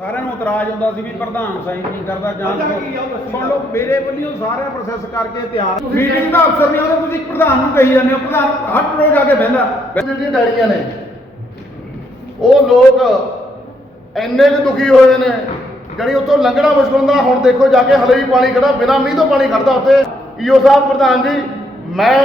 ਸਾਰਿਆਂ ਨੂੰ ਇਤਰਾਜ਼ ਹੁੰਦਾ ਸੀ ਵੀ ਪ੍ਰਧਾਨ ਸਾਈਨ ਨਹੀਂ ਕਰਦਾ ਜਾਂ ਸੁਣ ਲਓ ਮੇਰੇ ਵੱਲੋਂ ਸਾਰਾ ਪ੍ਰੋਸੈਸ ਕਰਕੇ ਤਿਆਰ ਮੀਟਿੰਗ ਦਾ ਅਫਸਰ ਨਹੀਂ ਉਹਦਾ ਤੁਸੀਂ ਪ੍ਰਧਾਨ ਨੂੰ ਕਹੀ ਜਾਂਦੇ ਹੋ ਪ੍ਰਧਾਨ ਹਰ ਰੋਜ਼ ਆ ਕੇ ਬਹਿੰਦਾ। ਜਿਹੜੀਆਂ ਡੈਰੀਆਂ ਨੇ। ਉਹ ਲੋਕ ਇੰਨੇ ਕੁ ਦੁਖੀ ਹੋਏ ਨੇ ਜਿਹੜੀ ਉੱਥੋਂ ਲੰਘਣਾ ਮੁਸ਼ਕਲ ਹੁੰਦਾ ਹੁਣ ਦੇਖੋ ਜਾ ਕੇ ਹਲੇ ਵੀ ਪਾਣੀ ਖੜਾ ਬਿਨਾਂ ਮੀਂਹ ਤੋਂ ਪਾਣੀ ਖੜਦਾ ਉੱਥੇ। ਈਓ ਸਾਹਿਬ ਪ੍ਰਧਾਨ ਜੀ ਮੈਂ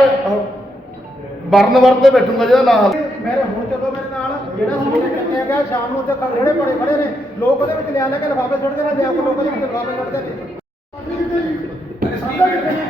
ਵਰਨ ਵਰ ਤੇ ਬੈਠੂੰਗਾ ਜਿਹਦਾ ਨਾਂ ਮੇਰੇ ਹੁਣ ਚੱਲੋ ਮੇਰੇ ਨਾਲ ਜਿਹੜਾ ਸਾਹਮਣੇ ਕੱਟਿਆ ਗਿਆ ਸ਼ਾਮ ਨੂੰ ਉੱਥੇ ਖੜੇ ਬੜੇ ਖੜੇ ਨੇ ਲੋਕ ਉਹਦੇ ਵਿੱਚ ਲਿਆ ਲੈ ਕੇ ਲਿਫਾਫੇ ਸੁੱਟਦੇ ਨੇ ਲਿਆ ਕੇ ਲੋਕਾਂ ਦੇ ਵਿੱਚ ਲਿਫਾਫੇ ਸੁੱਟਦੇ ਨੇ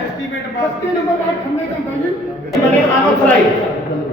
ਐਸਟੀਮੇਟ ਬਸਤੀ ਨੰਬਰ 8 ਖੰਨੇ ਕੰਦਾ ਜੀ। ਬਿਲਡਿੰਗ ਅਨਆਥੋਰਾਈਜ਼ਡ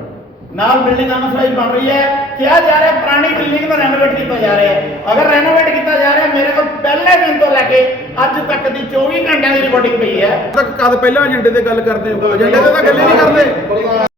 ਨਾਲ ਬਿਲਡਿੰਗ ਅਨਆਥੋਰਾਈਜ਼ਡ ਬਣ ਰਹੀ ਹੈ। ਕਿਹਾ ਜਾ ਰਿਹਾ ਪੁਰਾਣੀ ਬਿਲਡਿੰਗ ਨੂੰ ਰੈਨੋਵੇਟ ਕੀਤਾ ਜਾ ਰਿਹਾ ਹੈ। ਅਗਰ ਰੈਨੋਵੇਟ ਕੀਤਾ ਜਾ ਰਿਹਾ ਮੇਰੇ ਕੋਲ ਪਹਿਲੇ ਦਿਨ ਤੋਂ ਲੈ ਕੇ ਅੱਜ ਤੱਕ ਦੀ 24 ਘੰਟਿਆਂ ਦੀ ਰਿਕਾਰਡਿੰਗ ਪਈ ਹੈ। ਤੱਕ ਕਦ ਪਹਿਲਾਂ ਏਜੰਡੇ ਤੇ ਗੱਲ ਕਰਦੇ ਹੋ? ਏਜੰਡੇ ਤੇ ਤਾਂ ਗੱਲ ਹੀ ਨਹੀਂ ਕਰਦੇ।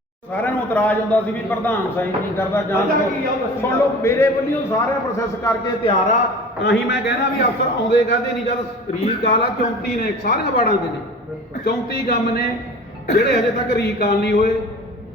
ਇਤਰਾਜ਼ ਹੁੰਦਾ ਸੀ ਵੀ ਪ੍ਰਧਾਨ ਸਾਈਨ ਨਹੀਂ ਕਰਦਾ ਜਾਂ ਸੁਣ ਲਓ ਮੇਰੇ ਵੱਲੋਂ ਸਾਰਾ ਪ੍ਰੋਸੈਸ ਕਰਕੇ ਤਿਆਰ ਆ ਤਾਂ ਹੀ ਮੈਂ ਕਹਿੰਦਾ ਵੀ ਅਫਸਰ ਆਉਂਦੇ ਕਹਦੇ ਨਹੀਂ ਜਦ ਰੀਕਾਲ ਆ 34 ਨੇ ਸਾਰੀਆਂ ਬਾੜਾਂ ਦੇ ਨੇ। 34 ਕੰਮ ਨੇ ਜਿਹੜੇ ਹਜੇ ਤੱਕ ਰੀਕਾਲ ਨਹੀਂ ਹੋਏ।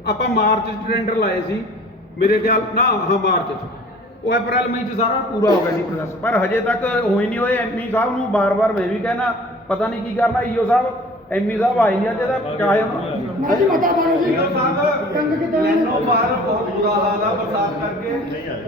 ਆਪਾਂ ਮਾਰਚ ਚ ਟੈਂਡਰ ਲਾਏ ਸੀ। ਮੇਰੇ ਖਿਆਲ ਨਾ ਹਾਂ ਮਾਰਚ ਚ। ਉਹ ਅਪ੍ਰੈਲ ਮਈ ਚ ਸਾਰਾ ਪੂਰਾ ਹੋ ਗਿਆ ਸੀ ਪ੍ਰੋਸੈਸ ਪਰ ਹਜੇ ਤੱਕ ਹੋਈ ਨਹੀਂ ਹੋਏ। ਐਮਪੀ ਸਾਹਿਬ ਨੂੰ ਬਾਰ-ਬਾਰ ਮੈਂ ਵੀ ਕਹਿਣਾ ਪਤਾ ਨਹੀਂ ਕੀ ਕਰਨਾ ਈਓ ਸਾਹਿਬ ਐਮਪੀ ਸਾਹਿਬ ਨਹੀਂ ਅੱਜ ਇਹਦਾ ਚਾਹੇ ਮਾਜੀ ਮਤਾ ਮਾਰੋ ਜੀ ਕੰਗ ਕਿਤੇ ਲੈਨੋ ਬਾਹਰ ਬਹੁਤ ਬੁਰਾ ਹਾਲ ਆ ਬਰਸਾਤ ਕਰਕੇ।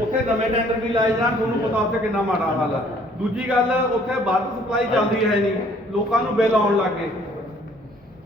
ਉੱਥੇ ਨਵੇਂ ਟੈਂਡਰ ਵੀ ਲਾਏ ਜਾਣ ਤੁਹਾਨੂੰ ਪਤਾ ਉੱਥੇ ਕਿੰਨਾ ਮਾੜਾ ਹਾਲ ਆ। ਦੂਜੀ ਗੱਲ ਉੱਥੇ ਵੱਧ ਸਪਲਾਈ ਜਾਂਦੀ ਹੈ ਨਹੀਂ। ਲੋਕਾਂ ਨੂੰ ਬਿੱਲ ਆਉਣ ਲੱਗ ਗਏ।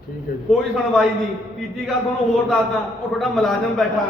ਠੀਕ ਹੈ ਕੋਈ ਸੁਣਵਾਈ ਨਹੀਂ। ਤੀਜੀ ਗੱਲ ਤੁਹਾਨੂੰ ਹੋਰ ਦੱਸਦਾ ਉਹ ਤੁਹਾਡਾ ਮੁਲਾਜ਼ਮ ਬੈਠਾ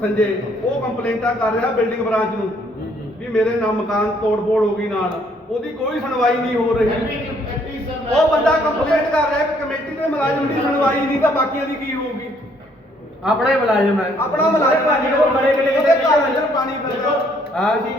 ਸੰਜੇ ਉਹ ਕੰਪਲੇਂਟਾਂ ਕਰ ਰਿਹਾ ਬਿਲਡਿੰਗ ਬ੍ਰਾਂਚ ਨੂੰ ਵੀ ਮੇਰੇ ਨਾਲ ਮਕਾਨ ਤੋੜ-ਫੋੜ ਹੋ ਗਈ ਨਾਲ। ਉਹਦੀ ਕੋਈ ਸੁਣਵਾਈ ਨਹੀਂ ਹੋ ਰਹੀ। ਉਹ ਬੰਦਾ ਕੰਪਲੇਂਟ ਕਰ ਰਿਹਾ ਕਿ ਕਮੇਟੀ ਦੇ ਮੁਲਾਜ਼ਮ ਦੀ ਸੁਣਵਾਈ ਨਹੀਂ ਤਾਂ ਬਾਕੀਆਂ ਦੀ ਕੀ ਹੋਊਗੀ? ਆਪਣੇ ਮੁਲਾਜ਼ਮ ਹੈ। ਆਪਣਾ ਮੁਲਾਜ਼ਮ ਆ ਜਿਹੜਾ ਬੜੇ ਕਿਲੇ ਦੇ ਘਰ ਅੰਦਰ ਪਾਣੀ ਪੈਂਦਾ ਹਾਂ ਜੀ।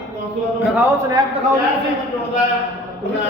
ਦਿਖਾਓ ਸਨੈਪ ਦਿਖਾਓ।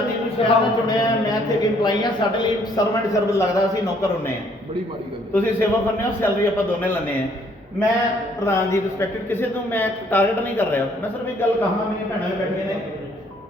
ਜੀ ਨੂੰ ਸ਼ਹਿਰ ਨੂੰ ਚੁਣਿਆ ਮੈਂ ਇੱਥੇ ਇੱਕ EMPLOYE ਆ ਸਾਡੇ ਲਈ ਸਰਵੈਂਟ ਸਰਵਿਸ ਲੱਗਦਾ ਅਸੀਂ ਨੌਕਰ ਹੁੰਨੇ ਆ ਬੜੀ ਮਾੜੀ ਗੱਲ ਤੁਸੀਂ ਸੇਵਾ ਕਰਨੇ ਹੋ ਸੈਲਰੀ ਆਪਾਂ ਦੋਨੇ ਲੈਣੇ ਆ ਮੈਂ ਪ੍ਰਧਾਨ ਜੀ ਰਿਸਪੈਕਟਡ ਕਿਸੇ ਨੂੰ ਮੈਂ ਟਾਰਗੇਟ ਨਹੀਂ ਕਰ ਰਿਹਾ। ਮੈਂ ਸਿਰਫ ਇੱਕ ਗੱਲ ਕਹਾਂ ਮੇਰੀਆਂ ਭੈਣਾਂ ਵੀ ਬੈਠੀਆਂ ਨੇ।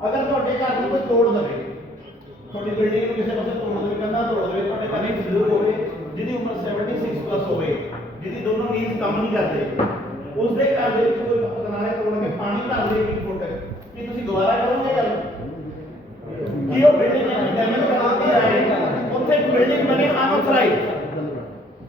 ਅਗਰ ਤੁਹਾਡੇ ਘਰ ਨੂੰ ਕੋਈ ਤੋੜ ਦੇਵੇ ਤੁਹਾਡੀ ਬਿਲਡਿੰਗ ਨੂੰ ਕਿਸੇ ਪਾਸੇ ਤੋੜ ਦੇਵੇ ਕੰਧਾਂ ਤੋੜ ਦੇਵੇ, ਤੁਹਾਡੇ ਘਰ ਇੱਕ ਬਜ਼ੁਰਗ ਹੋਵੇ, ਜਿਹਦੀ ਉਮਰ 76 ਪਲੱਸ ਹੋਵੇ, ਜਿਹਦੀ ਦੋਨੋਂ ਨੀਜ਼ ਕੰਮ ਨਹੀਂ ਕਰਦੇ। ਉਸ ਦੇ ਘਰ ਦੇ ਵਿੱਚ ਕੋਈ ਕਿਨਾਰੇ ਤੋੜ ਕੇ ਪਾਣੀ ਭਰ ਦੇ ਇੱਕ ਫੁੱਟ, ਕੀ ਤੁਸੀਂ ਦੁਬਾਰਾ ਕਰੋਗੇ ਗੱਲ? ਕੀ ਉਹ ਬਿਲਡਿੰਗ ਡੈਮੇਜ ਕਰਾ ਕੇ ਆਏ ਉੱਥੇ ਇੱਕ ਬਿਲਡਿੰਗ ਬਣੀ ਅਨਆਥੋਰਾਈਜ਼ਡ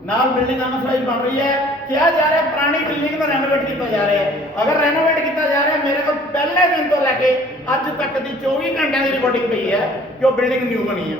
ਨਾਲ ਬਿਲਡਿੰਗ ਅਨਆਥੋਰਾਈਜ਼ਡ ਬਣ ਰਹੀ ਹੈ। ਕਿਹਾ ਜਾ ਰਿਹਾ ਪੁਰਾਣੀ ਬਿਲਡਿੰਗ ਨੂੰ ਰੈਨੋਵੇਟ ਕੀਤਾ ਜਾ ਰਿਹਾ ਹੈ। ਅਗਰ ਰੈਨੋਵੇਟ ਕੀਤਾ ਜਾ ਰਿਹਾ, ਮੇਰੇ ਕੋਲ ਪਹਿਲੇ ਦਿਨ ਤੋਂ ਲੈ ਕੇ ਅੱਜ ਤੱਕ ਦੀ 24 ਘੰਟਿਆਂ ਦੀ ਰਿਕਾਰਡਿੰਗ ਪਈ ਹੈ ਕਿ ਉਹ ਬਿਲਡਿੰਗ ਨਿਊ ਬਣੀ ਹੈ।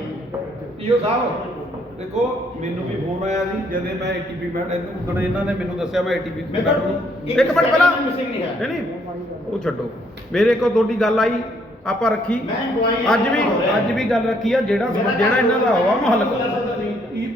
ਈਓ ਸਾਹਿਬ ਦੇਖੋ ਮੈਨੂੰ ਵੀ ਫੋਨ ਆਇਆ ਸੀ ਜਦੋਂ ਮੈਂ ਏਟੀਪੀ ਬੈਠ ਉਦੋਂ ਇਹਨਾਂ ਨੇ ਮੈਨੂੰ ਦੱਸਿਆ ਮੈਂ ਏਟੀਪੀ ਮੈਂ ਬੈਠ ਤੁਹਾਨੂੰ ਨੂੰ ਇੱਕ ਮਿੰਟ ਪਹਿਲਾਂ। missing ਨਹੀਂ ਹੈ। ਨਹੀਂ ਨਹੀਂ ਉਹ ਛੱਡੋ। ਮੇਰੇ ਕੋਲ ਤੁਹਾਡੀ ਗੱਲ ਆਈ ਆਪਾਂ ਰੱਖੀ। ਅੱਜ ਵੀ। ਅੱਜ ਵੀ ਗੱਲ ਰੱਖੀ ਆ ਜਿਹੜਾ ਜਿਹੜਾ ਇਹਨਾਂ ਦਾ ਹੋਆ ਮੈਂ ਹੱਲ ਕਰਾਂ ਇਹ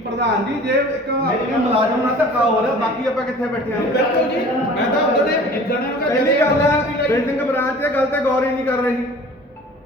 ਪ੍ਰਧਾਨ ਜੀ ਜੇ ਇੱਕ ਆਪਣੇ ਮੁਲਾਜ਼ਮ ਨਾਲ ਧੱਕਾ ਹੋ ਰਿਹਾ ਬਾਕੀ ਆਪਾਂ ਕਿੱਥੇ ਬੈਠੇ ਆਂ ਬਿਲਕੁਲ ਜੀ। ਮੈਂ ਤਾਂ ਉਦੋਂ ਨੇ ਜਿੱਦਣ ਉਹਦਾ ਪਹਿਲੀ ਗੱਲ ਹੈ ਬਿਲਡਿੰਗ ਬ੍ਰਾਂਚ ਤੇ ਗੱਲ ਤੇ ਗੌਰ ਹੀ ਨਹੀਂ ਕਰ ਰਹੀ।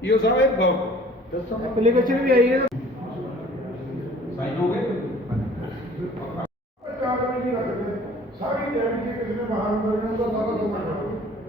ਈਓ ਸਾਹਿਬ ਇਹ ਬ- ਐਪਲੀਕੇਸ਼ਨ ਵੀ ਆਈ ਹੈ। ਸਾਈਨ ਹੋ ਗਏ? ਸਾਰੀ ਦਿਹਾੜੀ ਜੇ ਕਿਸੇ ਨੇ ਬਾਹਰ ਅੰਦਰ ਜਾਣਾ ਤਾਂ ਸਾਰਾ ਕੰਮ ਕਰਨਾ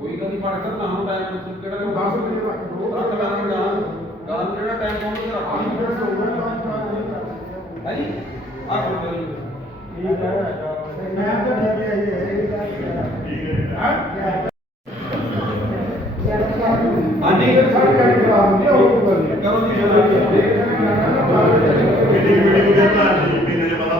ਕੋਈ ਗੱਲ ਨਹੀਂ ਮਾਰ ਕਰ ਨਾ ਹੁੰਦਾ ਹੈ ਤੁਸੀਂ ਕਿਹੜਾ ਕੰਮ ਦਸ ਵਜੇ ਰੱਖ ਦਿਓ। ਰੱਖ ਲਾਂਗੇ ਗਾਲ ਗਾਲ ਜਿਹੜਾ ਟਾਈਮ ਪਾਉਂਦੇ ਰੱਖਾਂਗੇ ਹੈ ਜੀ ਆ ਕਰੋ ਜੀ ਮੈਂ ਤਾਂ ਠੀਕ ਹੈ ਜੀ ਹਾਂਜੀ। ਸਾਰੀ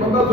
ਬੰਦਾ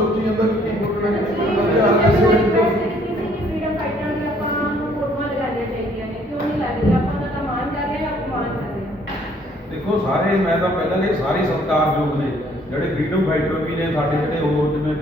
ਦੇਖੋ ਸਾਰੇ ਮੈਂ ਤਾਂ ਪਹਿਲਾਂ ਦੇ ਸਾਰੇ ਸਤਿਕਾਰਯੋਗ ਨੇ। ਜਿਹੜੇ ਫਰੀडम ਫਾਈਟਰ ਵੀ ਨੇ ਸਾਡੇ ਜਿਹੜੇ ਹੋਰ ਜਿਵੇਂ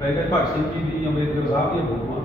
ਪਹਿਲੇ ਭਗਤ ਸਿੰਘ ਜੀ ਦੀ ਅੰਬੇਦਕਰ ਸਾਹਿਬ ਦੀਆਂ ਫੋਟੋਆਂ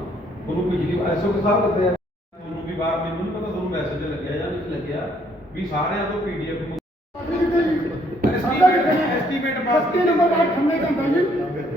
ਉਹਨੂੰ ਪਿਛਲੀ ਵਾਰ ਐਸਓ ਸਾਹਿਬ ਦਿੱਤੇ ਆ ਤੁਹਾਨੂੰ ਵੀ ਵਾਰ ਮੈਨੂੰ ਨਹੀਂ ਪਤਾ ਤੁਹਾਨੂੰ ਮੈਸੇਜ ਲੱਗਿਆ ਜਾਂ ਨਹੀਂ ਲੱਗਿਆ ਵੀ ਸਾਰਿਆਂ ਤੋਂ ਪੀਡੀਐਫ ਐਸਟੀਮੇਟ ਪਾਸ ਬਸਤੀ ਨੰਬਰ 8 ਖੰਨੇ ਕੰਦਾ ਜੀ।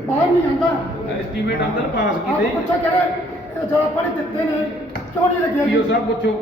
ਬਾਹਰ ਨਹੀਂ ਆਂਦਾ ਐਸਟੀਮੇਟ ਅੰਦਰ ਪਾਸ ਆਪ ਕੀਤੇ। ਪੁੱਛੋ ਕਿਹੜੇ ਜੋ ਆਪਾਂ ਨੇ ਦਿੱਤੇ ਨੇ। ਕਿਉਂ ਨਹੀਂ ਲੱਗਿਆ ਪੀਓ ਸਾਹਿਬ ਪੁੱਛੋ।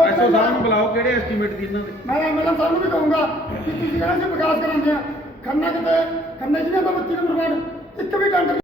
ਐਸਓ ਸਾਹਿਬ ਨੂੰ ਬੁਲਾਓ ਕਿਹੜੇ ਐਸਟੀਮੇਟ ਦੀ ਇਹਨਾਂ ਦੇ? ਮੈਂ ਐਮਐਲਏ ਸਾਹਿਬ ਨੂੰ ਵੀ ਕਹੂੰਗਾ ਕਿ ਤੁਸੀਂ ਕਹਿੰਦੇ ਸੀ ਵਿਕਾਸ ਕਰਾਉਂਦੇ ਆ। ਖੰਨਾ ਕਿਤੇ? ਖੰਨੇ ਜਿਹਨੇ ਤਾਂ 25 ਨੰਬਰ ਵਾਰਡ ਇੱਕ ਵੀ ਟੈਂਡਰ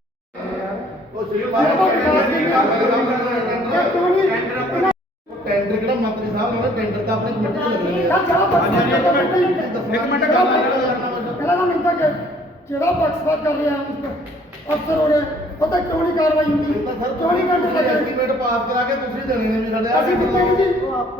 ਉਹ ਕਿਹੜਾ ਮੰਤਰੀ ਸਾਹਿਬ ਨੇ ਟੈਂਡਰ ਤਾਂ ਆਪਣੀ ਕਮੇਟੀ ਚ ਲੱਗਣੇ ਇੱਕ ਮਿੰਟ, ਗੱਲ ਪਹਿਲਾਂ ਤਾਂ ਮਿੰਟਾਂ ਕਿ ਜਿਹੜਾ ਪੱਖਪਾਤ ਕਰ ਰਿਹਾ ਅਫਸਰ ਰਹੇ ਪਤਾ ਕਿਉਂ ਨਹੀਂ ਕਾਰਵਾਈ ਹੁੰਦੀ? ਤਾਂ ਕਿਉਂ ਨਹੀਂ ਕਰਦੇ ਪਤਾ ਐਸਟੀਮੇਟ ਪਾਸ ਕਰਾ ਕੇ ਤੁਸੀਂ ਦੇਣੇ ਨੇ ਵੀ ਸਾਡੇ ਅਸੀਂ ਦਿੱਤੇ ਨਹੀਂ ਜੀ।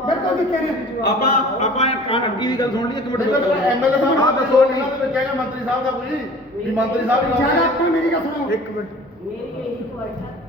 ਬਿਲਕੁਲ ਦਿੱਤੇ ਨਹੀਂ ਆਪਾਂ ਆਪਾਂ ਅੱਗੀ ਦੀ ਗੱਲ ਸੁਣ ਲਈ ਇੱਕ ਮਿੰਟ ਐਮਐਲਏ ਸਾਹਿਬ ਆਹ ਦੱਸੋ ਦੱਸੋ ਇਹਨਾਂ ਦੇ ਵਿੱਚ ਹੈਗਾ ਮੰਤਰੀ ਸਾਹਿਬ ਦਾ ਕੋਈ ਵੀ ਮੰਤਰੀ ਸਾਹਿਬ ਲਾਉਂਦੇ ਆਪਾਂ ਮੇਰੀ ਗੱਲ ਸੁਣੋ। ਇੱਕ ਮਿੰਟ। ਮੇਰੀ ਇਹੀ ਖੁਆਇਸ਼ ਹੈ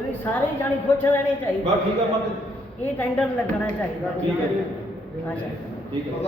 ਵੀ ਸਾਰੇ ਜਾਣੀ ਖੁਸ਼ ਰਹਿਣੇ ਚਾਹੀਦੇ ਬਸ ਠੀਕ ਆ ਮਤ ਇਹ ਟੈਂਡਰ ਲੱਗਣਾ ਚਾਹੀਦਾ ਠੀਕ ਹੈ। ਠੀਕ ਹਾਂ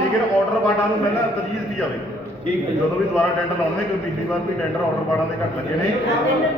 ਲੇਕਿਨ ਆਰਡਰ ਬਾਟਾਂ ਨੂੰ ਪਹਿਲਾਂ ਤਰਜੀਹ ਦਿੱਤੀ ਜਾਵੇ। ਠੀਕ ਹੈ। ਜਦੋਂ ਵੀ ਦੁਬਾਰਾ ਟੈਂਡਰ ਲਾਉਣੇ ਕਿਉਂਕਿ ਪਿਛਲੀ ਵਾਰ ਵੀ ਟੈਂਡਰ ਆਰਡਰ ਬਾਟਾਂ ਦੇ ਘੱਟ ਲੱਗੇ ਨੇ।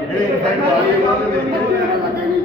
ਜਿਹੜੇ ਇਨਸਾਈਡ ਵਾਲੀ ਉਹਨਾਂ ਦੇ ਵਿੱਚ ਲੱਗੇ ਨਹੀਂ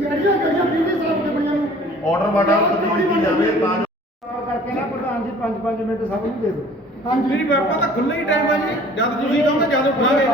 ਜਿਹੜੀਆਂ ਗਈਆਂ ਬਿਜਲੀ ਸਾਹਿਬ ਦੇ ਬਣੀਆਂ ਨੂੰ। ਆਰਡਰ ਤਰਜੀਹ ਦਿੱਤੀ ਜਾਵੇ ਤਾਂ ਕਰਕੇ ਨਾ ਪ੍ਰਧਾਨ ਜੀ 5-5 ਮਿੰਟ ਸਭ ਨੂੰ ਦੇ ਦਿਓ। ਹਾਂਜੀ। ਮੇਰੀ ਬਾਪਾ ਤਾਂ ਖੁੱਲਾ ਹੀ ਟਾਈਮ ਆ ਜੀ। ਜਦ ਤੁਸੀਂ ਕਹੋਗੇ ਜਦ ਉਠਾਂਗੇ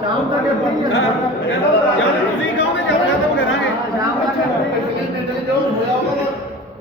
ਸ਼ਾਮ ਤੱਕ ਜਦ ਤੁਸੀਂ ਕਹੋਗੇ ਜਦ ਖਤਮ ਕਰਾਂਗੇ ਪਿਛਲੇ ਟੈਂਡਰ ਜੋ ਹੋਇਆ ਉਹਨਾਂ ਦਾ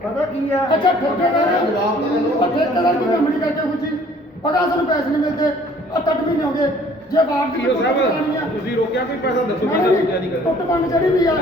ਪਤਾ ਕੀ ਆ? ਅੱਛਾ ਠੇਕੇਦਾਰ ਉਹ ਠੇਕੇਦਾਰ ਕੋਈ ਕੰਮ ਨਹੀਂ ਕਰਕੇ ਖੁਸ਼ੀ ਪਤਾ ਸਾਨੂੰ ਪੈਸੇ ਨਹੀਂ ਮਿਲਦੇ। ਆ ਤੱਕ ਮਹੀਨੇ ਹੋ ਗਏ ਜੇ ਬਾਹਰ ਦੀ ਪੀਓ ਆ, ਸਾਹਿਬ? ਤੁਸੀਂ ਰੋਕਿਆ ਕੋਈ ਪੈਸਾ? ਦੱਸੋ ਨਹੀਂ, ਕਿੰਨਾ ਨਹੀਂ, ਰੁਕਿਆ ਨਹੀਂ ਕਰੇ ਟੁੱਟ ਬੰਨ ਚੜੀ ਵੀ ਆ।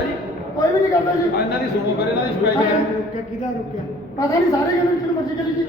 ਕੋਈ ਵੀ ਨਹੀਂ ਕਰਦਾ ਜੀ। ਆ ਇਹਨਾਂ ਦੀ ਸੁਣੋ ਫਿਰ ਇਹਨਾਂ ਦੀ ਸਪੈਸ਼ਲ। ਰੁਕਿਆ ਕਿਹਦਾ ਰੁਕਿਆ? ਪਤਾ ਨਹੀਂ ਸਾਰੇ ਕਹਿੰਦੇ ਜਿਹਨੂੰ ਮਰਜ਼ੀ ਕਰੀ ਜੀ।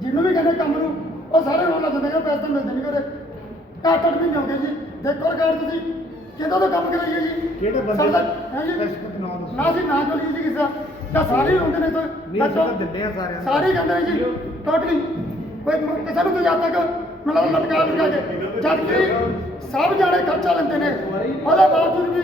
ਜਿਹਨੂੰ ਵੀ ਕਹਿੰਦੇ ਕੰਮ ਨੂੰ ਉਹ ਸਾਰੇ ਰੋਣ ਲੱਗ ਜਾਂਦੇ ਨੇ ਪੈਸੇ ਤਾਂ ਮਿਲਦੇ ਨਹੀਂ ਕਰੇ ਘੱਟ ਅੱਠ ਮਹੀਨੇ ਹੋ ਗਏ ਜੀ। ਦੇਖੋ ਰਿਕਾਰਡ ਤੁਸੀਂ ਕਿਹਦਾ ਤੋਂ ਕੰਮ ਕਰਾਈਏ ਜੀ? ਕਿਹੜੇ ਬੰਦੇ ਹੈ ਜੀ? ਨਾ ਸੀ ਨਾ ਚੋਲੀ ਸੀ ਕਿਸੇ ਤਾਂ ਸਾਰੇ ਹੁੰਦੇ ਨੇ ਤਾਂ ਨਹੀਂ ਤਾਂ ਦਿੰਦੇ ਆ ਸਾਰੇ ਸਾਰੇ ਕਹਿੰਦੇ ਨੇ ਜੀ ਟੋਟਲੀ ਕੋਈ ਮ- ਕਿਸੇ ਨੂੰ ਤਾਂ ਜਦ ਤੱਕ ਮਤਲਬ ਲਟਕਾ ਲਟਕਾ ਕੇ ਜਦ ਕਿ ਸਭ ਜਾਣੇ ਖਰਚਾ ਲੈਂਦੇ ਨੇ। ਉਹਦੇ ਬਾਵਜੂਦ ਵੀ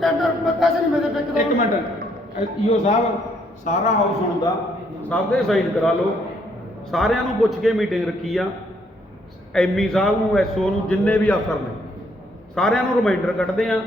ਟੈਂਡਰ ਪੈਸੇ ਨਹੀਂ ਮਿਲਦੇ ਇੱਕ ਨੂੰ। ਮਿੰਟ ਈਓ ਸਾਹਿਬ ਸਾਰਾ ਹਾਊਸ ਸੁਣਦਾ। ਸਭ ਦੇ ਸਾਈਨ ਕਰਾ ਲਓ। ਸਾਰਿਆਂ ਨੂੰ ਪੁੱਛ ਕੇ ਮੀਟਿੰਗ ਰੱਖੀ ਆ। ਐਮਈ ਸਾਹਿਬ ਨੂੰ ਐਸਓ ਨੂੰ ਜਿੰਨੇ ਵੀ ਅਫਸਰ ਨੇ। ਸਾਰਿਆਂ ਨੂੰ ਰਿਮਾਈਂਡਰ ਕੱਢਦੇ ਆ।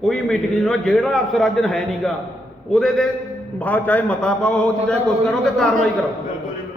ਕੋਈ ਮੀਟਿੰਗ ਨਹੀਂ ਹੋਣਾ। ਜਿਹੜਾ ਅਫਸਰ ਅੱਜ ਹੈ ਨਹੀਂਗਾ ਉਹਦੇ ਤੇ ਭਾਵ ਚਾਹੇ ਮਤਾ ਪਾਓ ਚਾਹੇ ਕੁਛ ਕਰੋ ਤੇ ਕਾਰਵਾਈ ਕਰੋ।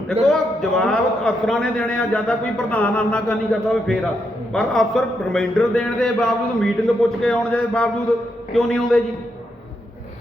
ਦੇਖੋ ਜਵਾਬ ਅਫਸਰਾਂ ਨੇ ਦੇਣੇ ਆ ਜਾਂ ਤਾਂ ਕੋਈ ਪ੍ਰਧਾਨ ਆਨਾਕਾਨੀ ਕਰਦਾ ਹੋਵੇ ਫੇਰ ਆ। ਪਰ ਅਫਸਰ ਰਿਮਾਈਂਡਰ ਦੇਣ ਦੇ ਬਾਵਜੂਦ ਮੀਟਿੰਗ ਪੁੱਛ ਕੇ ਆਉਣ ਦੇ ਬਾਵਜੂਦ ਕਿਉਂ ਨਹੀਂ ਆਉਂਦੇ ਜੀ?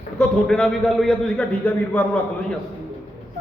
ਦੇਖੋ ਤੁਹਾਡੇ ਨਾਲ ਵੀ ਗੱਲ ਹੋਈ ਆ ਤੁਸੀਂ ਕਿਹਾ ਠੀਕ ਆ ਵੀਰਵਾਰ ਨੂੰ ਰੱਖ ਲਓ ਜੀ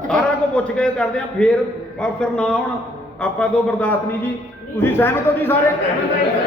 ਸਾਰਾ ਕੁਝ ਪੁੱਛ ਕੇ ਕਰਦੇ ਆ ਫੇਰ ਅਫਸਰ ਨਾ ਆਉਣ। ਆਪਾਂ ਤੋਂ ਬਰਦਾਸ਼ਤ ਨਹੀਂ ਜੀ। ਤੁਸੀਂ ਸਹਿਮਤ ਹੋ ਜੀ ਸਾਰੇ?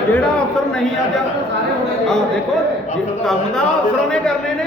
ਜਿਹੜਾ ਅਫਸਰ ਨਹੀਂ ਆ ਦੇਖੋ ਜੇ ਕੰਮ ਦਾ ਅਫਸਰਾਂ ਨੇ ਕਰਨੇ ਨੇ।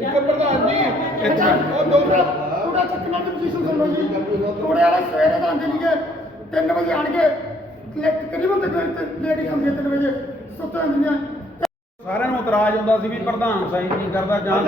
ਇੱਕ ਪ੍ਰਧਾਨ ਜੀ ਇੱਕ ਉਹ ਦੋ ਉਹਦਾ ਚੱਕਣਾ ਦੀ ਪੋਜੀਸ਼ਨ ਸੁਣ ਲਓ ਜੀ। ਕੋੜੇ ਵਾਲੇ ਸਵੇਰੇ ਤਾਂ ਆਉਂਦੇ ਨਹੀਂਗੇ 3 ਵਜੇ ਆਣਗੇ ਤਕਰੀਬਨ ਤੱਕ ਲੇਡੀ ਹੁੰਦੀ 3 ਵਜੇ। ਸੁੱਤੇ ਹੁੰਦੀਆਂ। ਸਾਰਿਆਂ ਨੂੰ ਇਤਰਾਜ਼ ਹੁੰਦਾ ਸੀ ਵੀ ਪ੍ਰਧਾਨ ਸਾਈਨ ਨਹੀਂ ਕਰਦਾ ਜਾਂ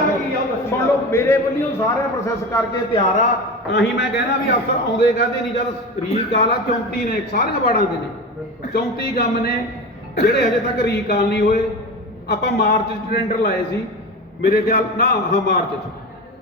ਸੁਣ ਲਓ ਮੇਰੇ ਵੱਲੋਂ ਸਾਰਾ ਪ੍ਰੋਸੈਸ ਕਰਕੇ ਤਿਆਰ ਆ। ਤਾਂ ਹੀ ਮੈਂ ਕਹਿੰਦਾ ਵੀ ਅਫਸਰ ਆਉਂਦੇ ਕਹਦੇ ਨਹੀਂ ਜਦ ਰੀਕਾਲ ਆ 34 ਨੇ ਸਾਰੀਆਂ ਬਾੜਾਂ ਦੇ ਨੇ। 34 ਕੰਮ ਨੇ ਜਿਹੜੇ ਹਜੇ ਤੱਕ ਰੀਕਾਲ ਨਹੀਂ ਹੋਏ। ਆਪਾਂ ਮਾਰਚ ਚ ਟੈਂਡਰ ਲਾਏ ਸੀ। ਮੇਰੇ ਖਿਆਲ ਨਾ ਹਾਂ ਮਾਰਚ ਚ।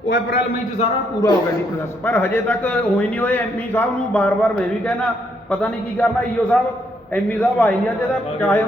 ਉਹ ਅਪ੍ਰੈਲ ਮਈ ਚ ਸਾਰਾ ਪੂਰਾ ਹੋ ਗਿਆ ਸੀ ਪ੍ਰੋਸੈਸ ਪਰ ਹਜੇ ਤੱਕ ਹੋਈ ਨਹੀਂ ਹੋਏ ਐਮਪੀ ਸਾਹਿਬ ਨੂੰ ਬਾਰ-ਬਾਰ ਮੈਂ ਵੀ ਕਹਿਣਾ ਪਤਾ ਨਹੀਂ ਕੀ ਕਰਨਾ ਈਓ ਸਾਹਿਬ ਐਮਪੀ ਸਾਹਿਬ ਨਹੀਂ ਅੱਜ ਇਹਦਾ ਚਾਹੇ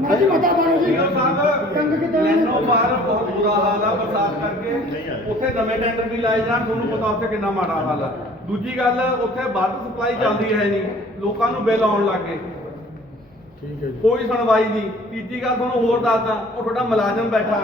ਨਾ ਜੀ ਮਤਾ ਮਾਰੋ ਜੀ ਸਾਹਿਬ ਕੰਗ ਕਿਤੇ ਬਾਹਰ ਬਹੁਤ ਬੁਰਾ ਹਾਲ ਆ ਬਰਸਾਤ ਕਰਕੇ। ਉੱਥੇ ਨਵੇਂ ਟੈਂਡਰ ਵੀ ਲਾਏ ਜਾਣ ਤੁਹਾਨੂੰ ਪਤਾ ਉੱਥੇ ਕਿੰਨਾ ਮਾੜਾ ਹਾਲ ਆ। ਦੂਜੀ ਗੱਲ ਉੱਥੇ ਵੱਧ ਸਪਲਾਈ ਚੱਲਦੀ ਹੈ ਨਹੀਂ ਲੋਕਾਂ ਨੂੰ ਬਿੱਲ ਆਉਣ ਲੱਗ ਗਏ। ਠੀਕ ਹੈ ਕੋਈ ਸੁਣਵਾਈ ਨਹੀਂ ਤੀਜੀ ਗੱਲ ਤੁਹਾਨੂੰ ਹੋਰ ਦੱਸਦਾ ਉਹ ਤੁਹਾਡਾ ਮੁਲਾਜ਼ਮ ਬੈਠਾ।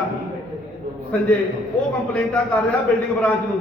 ਸੰਜੇ ਉਹ ਕੰਪਲੇਂਟਾਂ ਕਰ ਰਿਹਾ ਬਿਲਡਿੰਗ ਬ੍ਰਾਂਚ ਨੂੰ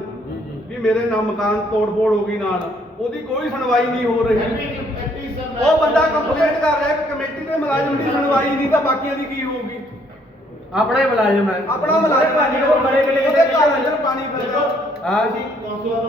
ਵੀ ਮੇਰੇ ਨਾਲ ਮਕਾਨ ਤੋੜ-ਫੋੜ ਹੋ ਗਈ ਨਾਲ। ਉਹਦੀ ਕੋਈ ਸੁਣਵਾਈ ਨਹੀਂ ਹੋ ਰਹੀ। ਉਹ ਬੰਦਾ ਕੰਪਲੇਂਟ ਕਰ ਰਿਹਾ ਕਿ ਕਮੇਟੀ ਦੇ ਮੁਲਾਜ਼ਮ ਦੀ ਸੁਣਵਾਈ ਨਹੀਂ ਤਾਂ ਬਾਕੀਆਂ ਦੀ ਕੀ ਹੋਊਗੀ? ਆਪਣਾ ਹੀ ਮੁਲਾਜ਼ਮ ਹੈ। ਆਪਣਾ ਮੁਲਾਜ਼ਮ ਆ ਜਿਹੜਾ ਬੜੇ ਕਿਲੇ ਦੇ ਘਰ ਅੰਦਰ ਪਾਣੀ ਫਿਰਦਾ। ਹਾਂ ਜੀ।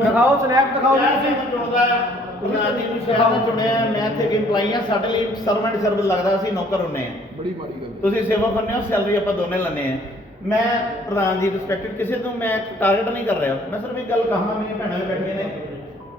ਦਿਖਾਓ ਸਨੈਪ ਦਿਖਾਓ। ਤੁਸੀਂ ਚੁਣਦਾ ਆ ਪ੍ਰਧਾਨ ਜੀ ਨੂੰ ਸ਼ਹਿਰ ਦਾ ਚੁਣਿਆ ਮੈਂ ਇੱਥੇ EMPLOYE ਆ ਸਾਡੇ ਲਈ ਸਰਵੈਂਟ ਸਰਵਿਸ ਲੱਗਦਾ ਅਸੀਂ ਨੌਕਰ ਹੁੰਨੇ ਆ। ਬੜੀ ਮਾੜੀ ਗੱਲ ਤੁਸੀਂ ਸੇਵਾ ਕਰਨੇ ਹੋ ਸੈਲਰੀ ਆਪਾਂ ਦੋਨੇ ਲੈਣੇ ਆ। ਮੈਂ ਪ੍ਰਧਾਨ ਜੀ ਰਿਸਪੈਕਟਡ ਕਿਸੇ ਤੋਂ ਮੈਂ ਟਾਰਗੇਟ ਨਹੀਂ ਕਰ ਰਿਹਾ। ਮੈਂ ਸਿਰਫ ਇੱਕ ਗੱਲ ਕਹਾਂ ਮੇਰੀਆਂ ਭੈਣਾਂ ਵੀ ਬੈਠੀਆਂ ਨੇ।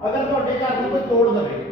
ਅਗਰ ਤੁਹਾਡੇ ਘਰ ਨੂੰ ਕੋਈ ਤੋੜ ਦੇਵੇ,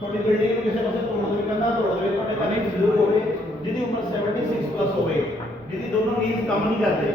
ਤੁਹਾਡੀ ਬਿਲਡਿੰਗ ਨੂੰ ਕਿਸੇ ਪਾਸੇ ਤੋੜ ਦੇਵੇ, ਕੰਧਾਂ ਤੋੜ ਦੇਵੇ, ਤੁਹਾਡੇ ਘਰ ਇੱਕ ਬਜ਼ੁਰਗ ਹੋਵੇ, ਜਿਹਦੀ ਉਮਰ 76 ਪਲੱਸ ਹੋਵੇ, ਜਿਹਦੀ ਦੋਨੋਂ ਨੀਜ਼ ਕੰਮ ਨਹੀਂ ਕਰਦੇ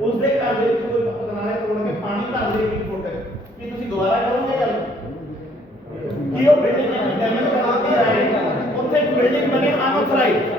ਉਸ ਦੇ ਘਰ ਦੇ ਵਿੱਚ ਕੋਈ ਕਿਨਾਰੇ ਤੋੜ ਕੇ ਪਾਣੀ ਭਰ ਦੇ ਇੱਕ ਫੁੱਟ। ਕੀ ਤੁਸੀਂ ਦੁਬਾਰਾ ਕਰੋਗੇ ਗੱਲ? ਕੀ ਉਹ ਬਿਲਡਿੰਗ ਡੈਮੇਜ ਕਰਾ ਕੇ ਆਏ ਉੱਥੇ ਇੱਕ ਬਿਲਡਿੰਗ ਬਣੀ ਅਨਆਥਰਾਈਜ਼ਡ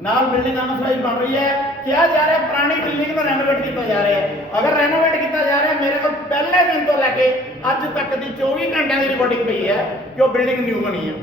ਨਾਲ ਬਿਲਡਿੰਗ ਅਨਆਥਰਾਈਜ਼ਡ ਬਣ ਰਹੀ ਹੈ। ਕਿਹਾ ਜਾ ਰਿਹਾ ਪੁਰਾਣੀ ਬਿਲਡਿੰਗ ਨੂੰ ਰੈਨੋਵੇਟ ਕੀਤਾ ਜਾ ਰਿਹਾ ਹੈ। ਅਗਰ ਰੈਨੋਵੇਟ ਕੀਤਾ ਜਾ ਰਿਹਾ ਮੇਰੇ ਕੋਲ ਪਹਿਲੇ ਦਿਨ ਤੋਂ ਲੈ ਕੇ ਅੱਜ ਤੱਕ ਦੀ 24 ਘੰਟਿਆਂ ਦੀ ਰਿਪੋਰਟਿੰਗ ਪਈ ਹੈ ਕਿ ਉਹ ਬਿਲਡਿੰਗ ਨਿਊ ਬਣੀ ਹੈ।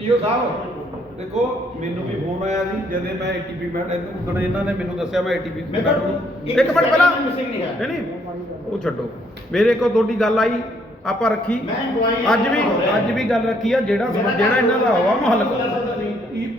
ਈਓ ਸਾਹਿਬ ਦੇਖੋ ਮੈਨੂੰ ਵੀ ਫੋਨ ਆਇਆ ਸੀ ਜਦੋਂ ਮੈਂ ਏਟੀਪੀ ਮੈਂ ਉਦੋਂ ਇਹਨਾਂ ਨੇ ਮੈਨੂੰ ਦੱਸਿਆ ਮੈਂ ਏਟੀਪੀ ਮੈਂ ਇੱਕ ਮਿੰਟ ਪਹਿਲਾਂ ਨਹੀਂ ਹੈ। ਨਹੀਂ ਉਹ ਛੱਡੋ। ਮੇਰੇ ਕੋਲ ਤੁਹਾਡੀ ਗੱਲ ਆਈ ਆਪਾਂ ਰੱਖੀ। ਅੱਜ ਵੀ। ਅੱਜ ਵੀ ਗੱਲ ਰੱਖੀ ਆ ਜਿਹੜਾ ਜਿਹੜਾ ਇਹਨਾਂ ਦਾ ਹੋਵਾ ਮੁਹੱਲ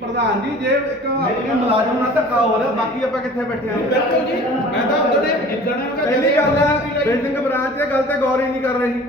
ਪ੍ਰਧਾਨ ਜੀ ਜੇ ਇੱਕ ਆਪਣੇ ਮੁਲਾਜ਼ਮ ਨਾਲ ਧੱਕਾ ਹੋ ਰਿਹਾ ਬਾਕੀ ਆਪਾਂ ਕਿੱਥੇ ਬੈਠੇ ਹਾਂ? ਬਿਲਕੁਲ ਜੀ। ਮੈਂ ਤਾਂ ਉਦੋਂ ਨੇ ਜਿੱਦਣ ਉਹਦਾ ਪਹਿਲੀ ਗੱਲ ਹੈ ਬਿਲਡਿੰਗ ਬ੍ਰਾਂਚ ਤੇ ਗੱਲ ਤੇ ਗੌਰ ਹੀ ਨਹੀਂ ਕਰ ਰਹੀ।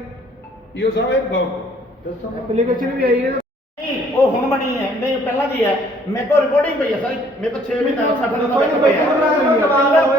ਈਓ ਸਾਹਿਬ ਇਹ ਬ- ਐਪਲੀਕੇਸ਼ਨ ਵੀ ਆਈ ਹੈ ਨਹੀਂ ਉਹ ਹੁਣ ਬਣੀ ਹੈ। ਨਹੀਂ ਪਹਿਲਾਂ ਦੀ ਹੈ? ਮੇਰੇ ਕੋਲ ਰਿਕਾਰਡਿੰਗ ਪਈ ਹੈ ਸਰ। ਮੇਰੇ ਕੋਲ 6 ਮਹੀਨੇ 60 ਦਿਨ ਦਾ ਵਿੱਚ ਪਈ ਹੈ।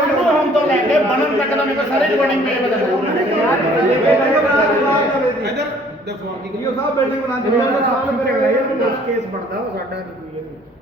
ਸ਼ੁਰੂ ਹੋਣ ਤੋਂ ਲੈ ਕੇ ਬਣਨ ਤੱਕ ਦਾ ਮੇਰੇ ਕੋਲ ਸਾਰੀ ਰਿਕਾਰਡਿੰਗ ਪਈ ਹੈ ਮੈਂ ਇੱਧਰ ਦੇਖੋ ਕੀ ਸਾਹਿਬ ਬਿਲਡਿੰਗ ਬਣਾ ਕੇਸ ਬਣਦਾ ਉਹ ਸਾਡਾ।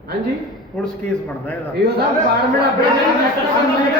ਹਾਂਜੀ। ਪੁਲਿਸ ਕੇਸ ਬਣਦਾ ਇਹਦਾ। ਇਹ ਸਾਹਿਬ ਡਿਪਾਰਟਮੈਂਟ ਆਪਣੇ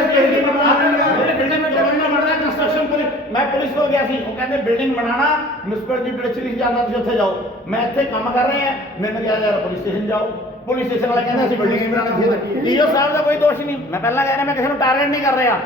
ਬਿਲਡਿੰਗ ਬਣਾਉਣਾ ਕੰਸਟਰਕਸ਼ਨ ਪੂਰੀ ਮੈਂ ਪੁਲਿਸ ਕੋਲ ਗਿਆ ਸੀ। ਉਹ ਕਹਿੰਦੇ ਬਿਲਡਿੰਗ ਬਣਾਣਾ ਮਿਊਨਿਸਪਲ ਦੀ ਡਿਸਟ੍ਰਿਕਟ ਜਾਂਦਾ ਤੁਸੀਂ ਉੱਥੇ ਜਾਓ। ਮੈਂ ਇੱਥੇ ਕੰਮ ਕਰ ਰਹੇ ਮੈਨੂੰ ਕਿਹਾ ਯਾਰ ਪੁਲਿਸ ਸਟੇਸ਼ਨ ਜਾਓ। ਪੁਲਿਸ ਸਟੇਸ਼ਨ ਵਾਲੇ ਕਹਿੰਦੇ ਅਸੀਂ ਬਿਲਡਿੰਗ ਬਣਾਉਣੀ ਸੀ। ਡੀਓ ਸਾਹਿਬ ਦਾ ਕੋਈ ਦੋਸ਼ ਨਹੀਂ। ਮੈਂ ਪਹਿਲਾਂ ਕਹਿ ਰਿਹਾ ਮੈਂ ਕਿਸੇ ਨੂੰ ਟਾਰਗੇਟ ਨਹੀਂ ਕਰ ਰਿਹਾ।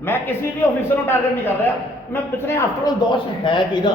ਮੈਂ ਕਿਸੇ ਵੀ ਅਫੀਸਰ ਨੂੰ ਟਾਰਗੇਟ ਨਹੀਂ ਕਰ ਰਿਹਾ ਮੈਂ ਪੁੱਛ ਰਿਹਾ ਆਫਟਰ ਆਲ ਦੋਸ਼ ਹੈ ਕਿਹਦਾ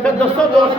ਫਿਰ ਦੱਸੋ ਦੋਸ਼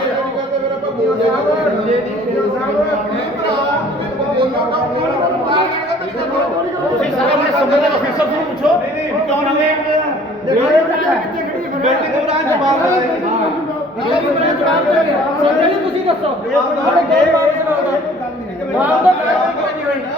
ਤੁਸੀਂ ਸਾਰੇ ਆਪਣੇ ਨੂੰ ਪੁੱਛੋ ਕਿਉਂ ਨਹੀਂ ਜਵਾਬ ਤੁਸੀਂ ਦੱਸੋ ਗਏ ਬਾਹਰ ਦਾ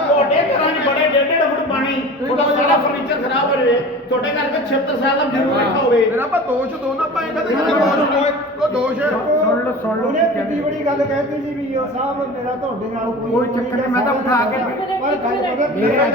ਤੁਹਾਡੇ ਘਰਾਂ 'ਚ ਬੜੇ ਡੇਢ ਡੇਢ ਫੁੱਟ ਪਾਣੀ ਤੁਹਾਡਾ ਸਾਰਾ ਫਰਨੀਚਰ ਖਰਾਬ ਹੋ ਜਾਵੇ। ਤੁਹਾਡੇ ਘਰ 'ਚ 76 ਸਾਲ ਦਾ ਜ਼ਰੂਰ ਬੈਠਾ ਹੋਵੇ। ਫਿਰ ਆਪਾਂ ਦੋਸ਼ ਦੋ ਨਾ ਪਾਏ ਕਦੇ ਕਿਸੇ ਦੋਸ਼ ਨਹੀਂ ਕੋ ਦੋਸ਼ ਸੁਣ ਲਓ ਸੁਣ ਲਓ। ਉਹਨੇ ਕਿੰਨੀ ਬੜੀ ਗੱਲ ਕਹਿਤੀ ਸੀ ਵੀ ਉਹ ਸਾਹਿਬ ਮੇਰਾ ਤੁਹਾਡੇ ਨਾਲ ਕੋਈ ਚੱਕਰ ਨਹੀਂ ਮੈਂ ਤਾਂ ਉਠਾ ਕੇ ਪਰ ਗੱਲ ਪਤਾ ਕੀ ਹੈ?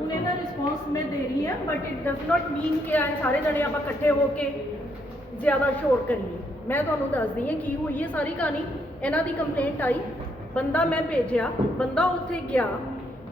ਹੁਣ ਇਹਦਾ ਰਿਸਪੌਂਸ ਮੈਂ ਦੇ ਰਹੀ ਹਾਂ but it does not mean ਕਿ ਆ ਸਾਰੇ ਜਣੇ ਆਪਾਂ ਇਕੱਠੇ ਹੋ ਕੇ ਜ਼ਿਆਦਾ ਸ਼ੋਰ ਕਰੀਏ। ਮੈਂ ਤੁਹਾਨੂੰ ਦੱਸਦੀ ਹਾਂ ਕੀ ਹੋਈ ਹੈ ਸਾਰੀ ਕਹਾਣੀ। ਇਹਨਾਂ ਦੀ ਕੰਪਲੇਂਟ ਆਈ। ਬੰਦਾ ਮੈਂ ਭੇਜਿਆ ਬੰਦਾ ਉੱਥੇ ਗਿਆ।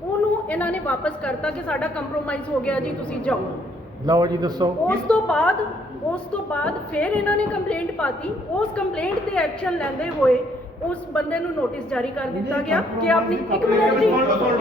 ਉਹਨੂੰ ਇਹਨਾਂ ਨੇ ਵਾਪਸ ਕਰਤਾ ਕਿ ਸਾਡਾ ਕੰਪਰੋਮਾਈਜ਼ ਹੋ ਗਿਆ ਜੀ ਤੁਸੀਂ ਜਾਓ। ਲਓ ਜੀ ਦੱਸੋ। ਉਸ ਤੋਂ ਬਾਅਦ ਉਸ ਤੋਂ ਬਾਅਦ ਫਿਰ ਇਹਨਾਂ ਨੇ ਕੰਪਲੇਂਟ ਪਾਤੀ। ਉਸ ਕੰਪਲੇਂਟ ਤੇ ਐਕਸ਼ਨ ਲੈਂਦੇ ਹੋਏ ਉਸ ਬੰਦੇ ਨੂੰ ਨੋਟਿਸ ਜਾਰੀ ਕਰ ਦਿੱਤਾ ਗਿਆ ਕਿ ਆਪਣੀ ਇੱਕ ਮਿੰਟ ਜੀ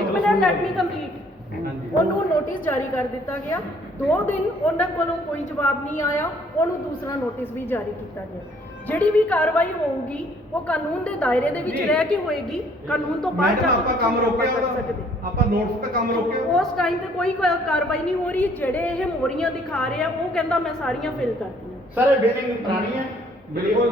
ਇੱਕ ਮਿੰਟ ਲੈਟ ਮੀ ਕੰਪਲੀਟ ਉਹਨੂੰ ਨੋਟਿਸ ਜਾਰੀ ਕਰ ਦਿੱਤਾ ਗਿਆ। ਦੋ ਦਿਨ ਉਹਨਾਂ ਕੋਲੋਂ ਕੋਈ ਜਵਾਬ ਨਹੀਂ ਆਇਆ। ਉਹਨੂੰ ਦੂਸਰਾ ਨੋਟਿਸ ਵੀ ਜਾਰੀ ਕੀਤਾ ਗਿਆ। ਜਿਹੜੀ ਵੀ ਕਾਰਵਾਈ ਹੋਊਗੀ ਉਹ ਕਾਨੂੰਨ ਦੇ ਦਾਇਰੇ ਦੇ ਵਿੱਚ ਰਹਿ ਕੇ ਹੋਏਗੀ। ਕਾਨੂੰਨ ਤੋਂ ਬਾਹਰ ਮੈਡਮ ਜਾ ਆਪਾਂ ਕੇ ਕੰਮ ਤੁਸੀਂ ਰੋਕਿਆ ਕਰ ਉਹਦਾ ਸਕਦੇ ਆਪਾਂ ਨੋਟਿਸ ਤੇ ਕੰਮ ਰੋਕਿਆ ਉਸ ਟਾਈਮ ਤੇ ਕੋਈ ਕਾ- ਕਾਰਵਾਈ ਨਹੀਂ ਹੋ ਰਹੀ। ਜਿਹੜੇ ਇਹ ਮੋਰੀਆਂ ਦਿਖਾ ਰਹੇ ਆ ਉਹ ਕਹਿੰਦਾ ਮੈਂ ਸਾਰੀਆਂ ਫਿਲ ਕਰਤੀਆਂ। ਸਰ ਇਹ ਬਿਲਡਿੰਗ ਪੁਰਾਣੀ ਹੈ ਬਿਲਕੁਲ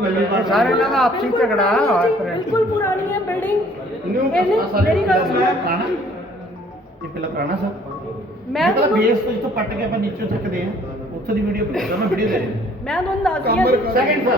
ਨਵੀਂ ਬਣ ਸਾਰੇ ਇਹਨਾਂ ਦਾ ਆਪਸੀ ਬਿਲਕੁਲ ਝਗੜਾ ਪੁਰਾਣੀ ਹੈ ਜੀ। ਬਿਲਕੁਲ ਪੁਰਾਣੀ ਹੈ ਬਿਲਡਿੰਗ ਨਿਊ ਇਹਨੇ ਮੇਰੀ ਗੱਲ ਸੁਣੋ। ਪੁਰਾਣਾ ਇਹ ਪਹਿਲਾਂ ਪੁਰਾਣਾ ਸਰ ਮੈਂ ਤਾਂ ਤੁਹਾਨੂੰ ਬੇਸ ਤੋਂ ਜਿੱਥੋਂ ਪੱਟ ਕੇ ਆਪਾਂ ਨੀਚੇ ਥੱਕਦੇ ਆ। ਉੱਥੇ ਦੀ ਵੀਡੀਓ ਪਲੇਅ ਕਰ ਮੈਂ ਵੀਡੀਓ ਦੇ ਰਿਹਾ। ਮੈਂ ਤੁਹਾਨੂੰ ਦੱਸਦੀ ਹਾਂ ਸੈਕਿੰਡ ਸਰ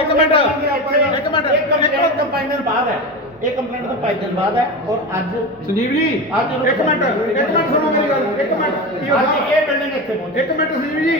ਇੱਕ ਮਿੰਟ, ਇੱਕ ਮਿੰਟ, ਇੱਕ ਪੰਜ ਦਿਨ ਬਾਅਦ ਹੈ। ਇਹ ਕੰਪਲੇਂਟ ਤੋਂ ਪੰਜ ਦਿਨ ਬਾਅਦ ਹੈ ਔਰ ਅੱਜ ਸੰਜੀਵ ਜੀ ਅੱਜ ਇੱਕ ਮਿੰਟ। ਇੱਕ ਮਿੰਟ ਸੁਣੋ ਮੇਰੀ ਗੱਲ। ਇੱਕ ਮਿੰਟ। ਕੀ ਅੱਜ ਇਹ ਬਿਲਡਿੰਗ ਇੱਥੇ ਪਹੁੰਚੀ। ਇੱਕ ਮਿੰਟ ਸੰਜੀਵ ਜੀ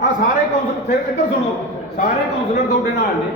ਆ ਸਾਰੇ ਕਾਉਂਸਲਰ ਫਿਰ ਇੱਧਰ ਸੁਣੋ। ਸਾਰੇ ਕਾਉਂਸਲਰ ਤੁਹਾਡੇ ਨਾਲ ਨੇ।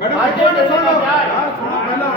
ਮੈਡਮ ਇੱਕ ਮਿੰਟ ਸੁਣ। ਯਾਰ ਪਹਿਲਾਂ।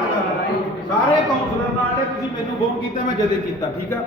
ਸਾਰੇ ਕਾਉਂਸਲਰ ਨਾਲ ਨੇ ਤੁਸੀਂ ਮੈਨੂੰ ਫੋਨ ਕੀਤਾ ਮੈਂ ਜਦੇ ਕੀਤਾ ਠੀਕ ਆ?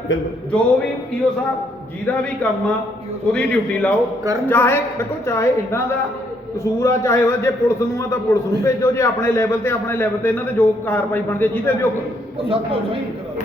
ਜੋ ਵੀ ਈਓ ਸਾਹਿਬ ਜਿਹਦਾ ਵੀ ਕੰਮ ਆ ਉਹਦੀ ਡਿਊਟੀ ਲਾਓ। ਚਾਹੇ ਦੇਖੋ ਚਾਹੇ ਇਹਨਾਂ ਦਾ ਕਸੂਰ ਆ ਚਾਹੇ ਉਹ ਜੇ ਪੁਲਿਸ ਨੂੰ ਆ ਤਾਂ ਪੁਲਿਸ ਨੂੰ ਭੇਜੋ ਜੇ ਆਪਣੇ ਲੈਵਲ ਤੇ ਆਪਣੇ ਲੈਵਲ ਤੇ ਇਹਨਾਂ ਤੇ ਜੋ ਕਾਰਵਾਈ ਬਣਦੀ ਹੈ ਜਿਹਦੇ ਵੀ ਉਹ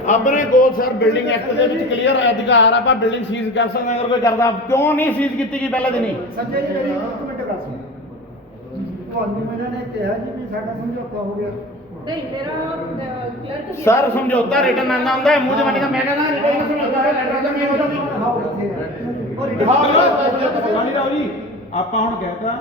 ਆਪਣੇ ਕੋਲ ਸਰ ਬਿਲਡਿੰਗ ਐਕਟ ਦੇ ਵਿੱਚ ਕਲੀਅਰ ਅਧਿਕਾਰ ਆ, ਆਪਾਂ ਬਿਲਡਿੰਗ ਸੀਜ਼ ਕਰ ਸਕਦੇ ਹਾਂ ਅਗਰ ਕੋਈ ਕਰਦਾ ਕਿਉਂ ਨਹੀਂ ਸੀਜ਼ ਕੀਤੀ ਗਈ ਪਹਿਲੇ ਦਿਨ ਹੀ? ਸੰਜੇ ਜੀ ਮੇਰੀ ਇੱਕ ਮਿੰਟ ਗੱਲ ਸੁਣੋ ਤੁਹਾਨੂੰ ਇਹਨਾਂ ਨੇ ਕਿਹਾ ਜੀ ਵੀ ਸਾਡਾ ਸਮਝੌਤਾ ਹੋ ਗਿਆ। ਨਹੀਂ ਮੇਰਾ ਕਲਰਕ ਸਰ ਸਮਝੌਤਾ ਰਿਟਰਨ ਆਂਦਾ ਹੁੰਦਾ ਹੈ ਮੂੰਹ ਜਮਾਨੀ ਦਾ ਮੈਂ ਕਹਿੰਦਾ ਰਿਟਰਨ ਸਮਝੌਤਾ ਹੈ ਲੈਟਰ ਦਾ ਨਹੀਂ ਹੋ। ਜਾਂਦੀ ਰਾਣੀ ਰਾਓ ਜੀ ਆਪਾਂ ਹੁਣ ਕਹਿਤਾ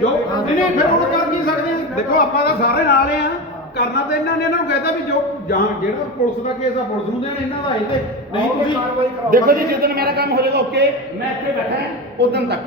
ਜੋ ਨਹੀਂ ਨਹੀਂ ਫਿਰ ਹੁਣ ਕਰ ਕੀ ਸਕਦੇ? ਦੇਖੋ ਆਪਾਂ ਤਾਂ ਸਾਰੇ ਨਾਲ ਆ। ਕਰਨਾ ਤਾਂ ਇਹਨਾਂ ਨੇ ਇਹਨਾਂ ਨੂੰ ਕਹਿਤਾ ਵੀ ਜੋ ਜਾਂ ਜਿਹੜਾ ਪੁਲਿਸ ਦਾ ਕੇਸ ਆ ਪੁਲਿਸ ਨੂੰ ਦੇਣ ਇਹਨਾਂ ਦਾ ਇਹ ਤੇ। ਨਹੀਂ ਤੁਸੀਂ ਦੇਖੋ ਜੀ ਜਿਸ ਦਿਨ ਮੇਰਾ ਕੰਮ ਹੋ ਜਾਏਗਾ ਓਕੇ ਮੈਂ ਇੱਥੇ ਬੈਠਾ ਹਾਂ ਉਦੋਂ ਤੱਕ।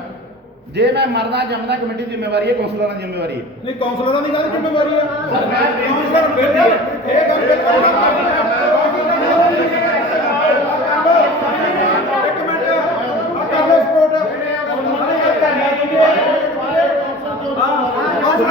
ਜੇ ਮੈਂ ਮਰਦਾ ਜੰਮਦਾ ਕਮੇਟੀ ਦੀ ਜ਼ਿੰਮੇਵਾਰੀ ਹੈ ਕੌਂਸਲਰਾਂ ਦੀ ਜ਼ਿੰਮੇਵਾਰੀ ਹੈ ਨਹੀਂ ਕਾਉਂਸਲਰਾਂ ਦੀ ਗੱਲ ਜ਼ਿੰਮੇਵਾਰੀ ਆ ਸਰ, ਮੈਂ ਕਾਉਂਸਲਰ ਬਿਲਕੁਲ ਇਹ ਗੱਲ ਬਿਲਕੁਲ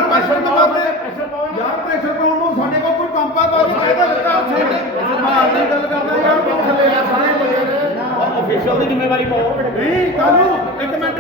ਪ੍ਰੈਸ਼ਰ ਯਾਰ ਪ੍ਰੈਸ਼ਰ ਪਾਉਣ ਨੂੰ ਸਾਡੇ ਕੋਲ ਕੋਈ ਪੰਪ ਅਸੀਂ ਇਹਦਾ ਦਿੱਤਾ ਛੱਡ ਸੰਭਾਲ ਦੀ ਗੱਲ ਕਰਦਾ ਯਾਰ ਤੂੰ ਥੱਲੇ ਆ ਸਾਰੇ ਬੰਦੇ ਨੇ ਅਫੀਸ਼ੀਅਲ ਦੀ ਜ਼ਿੰਮੇਵਾਰੀ ਪਾਓ। ਨਹੀਂ ਕਾਲੂ ਇੱਕ ਮਿੰਟ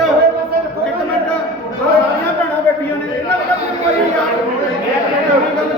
ਇੱਕ ਮਿੰਟ। ਸਾਰੀਆਂ ਭੈਣਾਂ ਬੈਠੀਆਂ ਨੇ। ਇਹਨਾਂ ਦੀ ਗੱਲ ਕੋਈ ਯਾਰ ਇਹ ਗੱਲ ਕਰਦੇ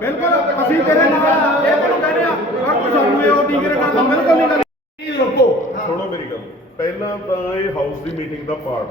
ਬਿਲਕੁਲ ਅਸੀਂ ਤੇਰੇ ਨਾਲ ਇਹ ਤੈਨੂੰ ਕਹਿੰਦੇ ਆ ਆ ਸਾਨੂੰ ਇਹ ਉਹ ਟੀਕੇ ਕਰਦਾ ਬਿਲਕੁਲ ਨਹੀਂ ਗੱਲ ਰੋਕੋ। ਸੁਣੋ ਮੇਰੀ ਗੱਲ। ਪਹਿਲਾਂ ਤਾਂ ਇਹ ਹਾਊਸ ਦੀ ਮੀਟਿੰਗ ਦਾ ਪਾਰਟ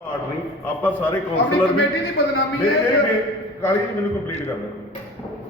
ਪਾਰਟ ਨਹੀਂ ਆਪਾਂ ਸਾਰੇ ਕਾਉਂਸਲਰ ਵੀ ਕਮੇਟੀ ਦੀ ਬਦਨਾਮੀ ਹੈ। ਕਾਲੀ ਜੀ ਮੈਨੂੰ ਕੰਪਲੀਟ ਕਰ ਲੈਣ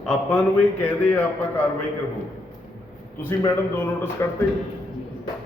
ਆਪਾਂ ਨੂੰ ਇਹ ਕਹਦੇ ਆ ਆਪਾਂ ਕਾਰਵਾਈ ਕਰੋ। ਤੁਸੀਂ ਮੈਡਮ ਦੋ ਨੋਟਿਸ ਕਰਤੇ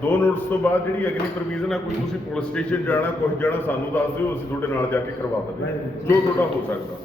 ਦੋ ਨੋਟਿਸ ਤੋਂ ਬਾਅਦ ਜਿਹੜੀ ਅਗਲੀ ਪ੍ਰੋਵੀਜ਼ਨ ਹੈ ਕੋਈ ਤੁਸੀਂ ਪੁਲਿਸ ਸਟੇਸ਼ਨ ਜਾਣਾ ਕੁਝ ਜਾਣਾ ਸਾਨੂੰ ਦੱਸ ਦਿਓ ਅਸੀਂ ਤੁਹਾਡੇ ਨਾਲ ਜਾ ਕੇ ਕਰਵਾ ਦਿੰਦੇ ਜੋ ਤੁਹਾਡਾ ਹੋ ਸਕਦਾ।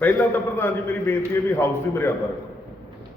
ਪਹਿਲਾਂ ਤਾਂ ਪ੍ਰਧਾਨ ਜੀ ਮੇਰੀ ਬੇਨਤੀ ਹੈ ਵੀ ਹਾਊਸ ਦੀ ਮਰਿਆਦਾ ਰੱਖੋ।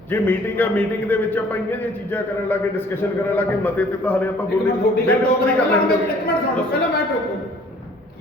ਜੇ ਮੀਟਿੰਗ ਆ ਮੀਟਿੰਗ ਦੇ ਵਿੱਚ ਆਪਾਂ ਇੰਨੀਆਂ ਜਿਹੀਆਂ ਚੀਜ਼ਾਂ ਕਰਨ ਲੱਗੇ ਡਿਸਕਸ਼ਨ ਕਰਨ ਲੱਗੇ ਮਤੇ ਤੇ ਤਾਂ ਹਲੇ ਆਪਾਂ ਛੋਟੀ ਗੱਲ ਬਿਲਕੁਲ ਨਹੀਂ ਕਰ ਲੈਣ ਇੱਕ ਮਿੰਟ ਸੁਣੋ ਪਹਿਲਾਂ ਮੈਂ ਟੋਕੂ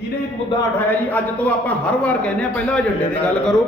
ਜਿਹਨੇ ਇੱਕ ਮੁੱਦਾ ਉਠਾਇਆ ਜੀ? ਅੱਜ ਤੋਂ ਆਪਾਂ ਹਰ ਵਾਰ ਕਹਿੰਦੇ ਆ ਪਹਿਲਾਂ ਏਜੰਡੇ ਦੀ ਗੱਲ ਕਰੋ।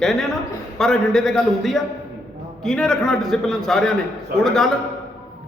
ਕਹਿੰਦੇ ਆ ਨਾ ਪਰ ਏਜੰਡੇ ਤੇ ਗੱਲ ਹੁੰਦੀ ਆ। ਕਿਹਨੇ ਰੱਖਣਾ ਡਿਸਪਲਿਨ ਸਾਰਿਆਂ ਨੇ? ਹੁਣ ਗੱਲ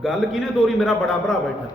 ਗੱਲ ਕਿਹਨੇ ਤੋਰੀ? ਮੇਰਾ ਬੜਾ ਭਰਾ ਬੈਠਾ।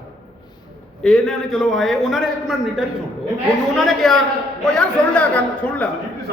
ਇਹਨਾਂ ਨੇ ਚਲੋ ਆਏ ਉਹਨਾਂ ਨੇ ਇੱਕ ਮਿੰਟ ਨੀਟਾ ਜੀ ਸੁਣ ਲਓ। ਉਹਨੂੰ ਉਹਨਾਂ ਨੇ ਕਿਹਾ ਉਹ ਯਾਰ ਸੁਣ ਲੈ ਗੱਲ ਸੁਣ ਲੈ।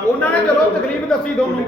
ਉਹਨਾਂ ਨੇ ਚਲੋ ਤਕਲੀਫ ਦੱਸੀ ਦੋਨੋਂ।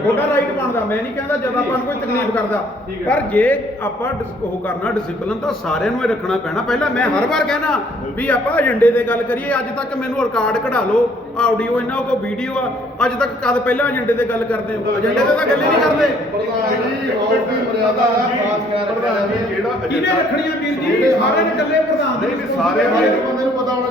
ਤੁਹਾਡਾ ਰਾਈਟ ਬਣਦਾ ਮੈਂ ਨਹੀਂ ਕਹਿੰਦਾ ਜਦ ਆਪਾਂ ਨੂੰ ਕੋਈ ਤਕਲੀਫ ਕਰਦਾ। ਪਰ ਜੇ ਆਪਾਂ ਉਹ ਕਰਨਾ ਡਿਸਪਲਿਨ ਤਾਂ ਸਾਰਿਆਂ ਨੂੰ ਹੀ ਰੱਖਣਾ ਪੈਣਾ। ਪਹਿਲਾਂ ਮੈਂ ਹਰ ਵਾਰ ਕਹਿਣਾ ਵੀ ਆਪਾਂ ਏਜੰਡੇ ਤੇ ਗੱਲ ਕਰੀਏ ਅੱਜ ਤੱਕ ਮੈਨੂੰ ਰਿਕਾਰਡ ਕਢਾ ਲਓ। ਆਡੀਓ ਇਹਨਾਂ ਕੋਲ ਵੀਡੀਓ ਆ। ਅੱਜ ਤੱਕ ਕਦ ਪਹਿਲਾਂ ਏਜੰਡੇ ਤੇ ਗੱਲ ਕਰਦੇ ਹੋ? ਏਜੰਡੇ ਤੇ ਤਾਂ ਗੱਲ ਹੀ ਨਹੀਂ ਕਰਦੇ। ਪ੍ਰਧਾਨ ਜੀ ਹਾਊਸ ਦੀ ਮਰਿਆਦਾ ਖਾਸ ਖਿਆਲ ਰੱਖਿਆ ਪ੍ਰਧਾਨ ਜੀ ਜਾਵੇ ਜਿਹੜਾ ਕਿਹਨੇ ਰੱਖਣੀਆਂ ਵੀਰ ਜੀ? ਸਾਰੇ ਨੇ ਇਕੱਲੇ ਪ੍ਰਧਾਨ ਦੇ ਨਹੀਂ, ਨਹੀਂ, ਸਾਰੇ ਹਰ ਵਾਲੇ ਇੱਕ ਬੰਦੇ ਨੂੰ ਪਤਾ ਹੋਣਾ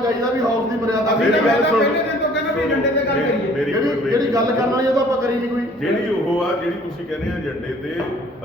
ਚਾਹੀਦਾ ਵੀ ਹਾਊਸ ਦੀ ਮਰਿਆਦਾ ਕੀ ਅਸੀਂ ਤਾਂ ਹੈ ਗੱਲ ਸੁਣ। ਪਹਿਲੇ ਦਿਨ ਤੋਂ ਕਹਿੰਦਾ ਵੀ ਏਜੰਡੇ ਤੇ ਗੱਲ ਕਰੀਏ। ਮੇਰੀ ਜਿਹੜੀ ਜਿਹੜੀ ਗੱਲ ਕਰਨ ਵਾਲੀ ਉਹ ਤਾਂ ਆਪਾਂ ਕਰੀ ਨਹੀਂ ਕੋਈ। ਜਿਹੜੀ ਉਹ ਆ ਜਿਹੜੀ ਤੁਸੀਂ ਕਹਿੰਦੇ ਆ ਏਜੰਡੇ ਤੇ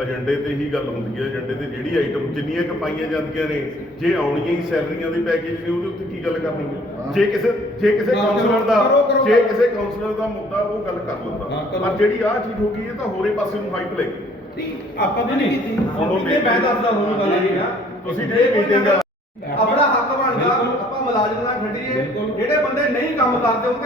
ਏਜੰਡੇ ਤੇ ਹੀ ਗੱਲ ਹੁੰਦੀ ਹੈ ਏਜੰਡੇ ਤੇ ਜਿਹੜੀ ਆਈਟਮ ਜਿੰਨੀਆਂ ਕੁ ਪਾਈਆਂ ਜਾਂਦੀਆਂ ਨੇ ਜੇ ਆਉਣੀਆਂ ਹੀ ਸੈਲਰੀਆਂ ਦੇ ਪੈਕੇਜ ਨੇ ਉਹਦੇ ਉੱਤੇ ਕੀ ਗੱਲ ਕਰਨੀ ਜੇ ਕਿਸੇ ਜੇ ਕਿਸੇ ਹਾਂ, ਕਾਉਂਸਲਰ ਕਰੋ, ਦਾ ਕਰੋ, ਜੇ ਕਰੋ। ਕਿਸੇ ਕਾਉਂਸਲਰ ਦਾ ਮੁੱਦਾ ਉਹ ਗੱਲ ਕਰ ਲੈਂਦਾ। ਪਰ ਜਿਹੜੀ ਆਹ ਚੀਜ਼ ਹੋ ਗਈ ਇਹ ਤਾਂ ਹੋਰੇ ਪਾਸੇ ਨੂੰ ਹਾਈਪ ਲੈ ਗਈ। ਨਹੀਂ ਆਪਾਂ ਤਾਂ ਨਹੀਂ। ਕੀਤੀ ਹੁਣ ਇਹ ਮੈਂ ਦੱਸਦਾ ਤੁਹਾਨੂੰ ਗੱਲ ਇਹ ਆ? ਤੁਸੀਂ ਜਿਹੜੀ ਮੀਟਿੰਗ ਆ ਆਪਣਾ ਹੱਕ ਬਣਦਾ ਆਪਾਂ ਮੁਲਾਜ਼ਮ ਨਾਲ ਖੜੀਏ ਜਿਹੜੇ ਬੰਦੇ ਨਹੀਂ ਕੰਮ ਕਰਦੇ ਉਹਦੇ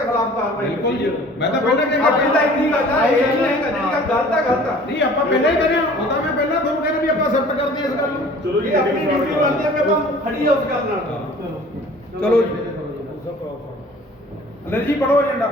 ਖਿਲਾਫ ਕਾਰਵਾਈ ਬਿਲਕੁਲ ਜੀ। ਮੈਂ ਤਾਂ ਪਹਿਲਾਂ ਆ ਪਹਿਲਾਂ ਕਹਿੰਦਾ ਇੰਨੀ ਗੱਲ ਆ ਇਹ ਨਹੀਂ ਹੈ ਜਿਹੜੀ ਗੱਲ ਗਲਤ ਆ ਗਲਤ ਆ। ਨਹੀਂ ਆਪਾਂ ਪਹਿਲਾਂ ਹੀ ਕਹਿੰਦੇ ਹਾਂ ਉਹ ਤਾਂ ਮੈਂ ਪਹਿਲਾਂ ਤੁਹਾਨੂੰ ਕਹਿੰਦਾ ਵੀ ਆਪਾਂ ਅਸੈਪਟ ਕਰਦੇ ਹਾਂ ਇਸ ਗੱਲ ਨੂੰ। ਚਲੋ ਜੀ ਇਹ ਆਪਣੀ ਡਿਊਟੀ ਬਣਦੀ ਹੈ ਕਿ ਆਪਾਂ ਖੜੀਏ ਉਸ ਗੱਲ ਨਾਲ। ਚਲੋ ਜੀ। ਅਨਿਲ ਜੀ ਪੜੋ ਏਜੰਡਾ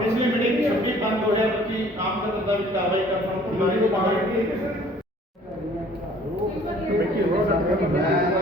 ਪਿਛਲੀ ਮੀਟਿੰਗ 26 5 2025 ਆਮ ਕਰਤਾ ਵਿੱਚ ਕਾਰਵਾਈ ਕਰਨ ਤੋਂ ਬਾਅਦ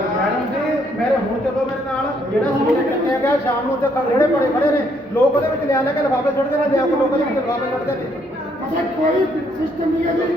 ਮੈਡਮ ਜੀ ਮੇਰੇ ਹੁਣ ਚੱਲੋ ਮੇਰੇ ਨਾਲ ਜਿਹੜਾ ਸਮਾਨ ਕਿੱਥੇ ਗਿਆ ਸ਼ਾਮ ਨੂੰ ਉੱਥੇ ਖੜੇ ਬੜੇ ਖੜੇ ਨੇ ਲੋਕ ਉਹਦੇ ਵਿੱਚ ਲਿਆ ਲੈ ਕੇ ਲਿਫਾਫੇ ਸੁੱਟਦੇ ਨੇ ਲਿਆ ਕੇ ਲੋਕਾਂ ਦੇ ਵਿੱਚ ਲਿਫਾਫੇ ਸੁੱਟਦੇ ਨੇ ਅਸਾਂ ਕੋਈ ਸਿਸਟਮ ਨਹੀਂ ਹੈ ਜੀ।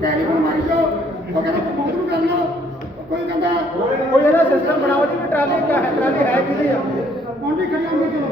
ਟੈਲੀਫੋਨ ਮਾਰੀ ਜਾਓ। ਉਹ ਕਹਿੰਦਾ ਪ੍ਰਮੋਟ ਨੂੰ ਕਰ ਲਓ ਕੋਈ ਕਹਿੰਦਾ ਕੋਈ ਇਹਦਾ ਸਿਸਟਮ ਬਣਾਓ ਜੀ ਵੀ ਟਰਾਲੀ ਕਾ ਹੈ ਟਰਾਲੀ ਹੈ ਕਿਹਦੀ ਆ? ਵੀ ਖੜੀ ਹੁੰਦੀ ਚਲੋ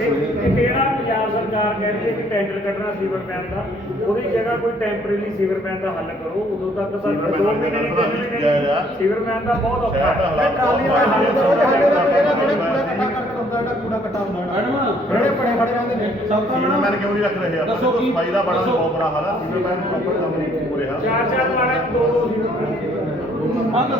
ਤੇ ਕਿਹੜਾ ਪੰਜਾਬ ਸਰਕਾਰ ਹੈ ਕਿ ਟੈਂਡਰ ਕੱਢਣਾ ਸੀਵਰ ਪੈਣ ਦਾ ਉਹਦੀ ਜਗ੍ਹਾ ਕੋਈ ਟੈਂਪਰੇਰੀ ਸੀਵਰ ਪੈਣ ਦਾ ਹੱਲ ਕਰੋ ਉਦੋਂ ਤੱਕ ਤਾਂ ਦੋ ਮਹੀਨੇ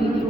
ਨਹੀਂ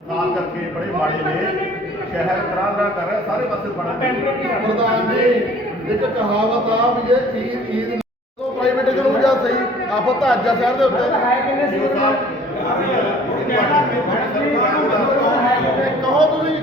ਖਾਸ ਕਰਕੇ ਬੜੇ ਮਾੜੇ ਨੇ। ਸ਼ਹਿਰ ਤਰ੍ਹਾਂ ਦਾ ਕਰ ਰਿਹਾ ਸਾਰੇ ਪਾਸੇ ਬੜਾ ਪ੍ਰਧਾਨ ਜੀ ਇੱਕ ਕਹਾਵਤ ਆ ਵੀ ਜੇ ਈਦ ਈਦ ਤੋਂ ਪ੍ਰਾਈਵੇਟ ਕਰੂੰ ਜਾਂ ਸਹੀ ਆਫਤ ਤਾਂ ਅੱਜ ਆ ਸ਼ਹਿਰ ਦੇ ਉੱਤੇ। ਕਹੋ ਤੁਸੀਂ।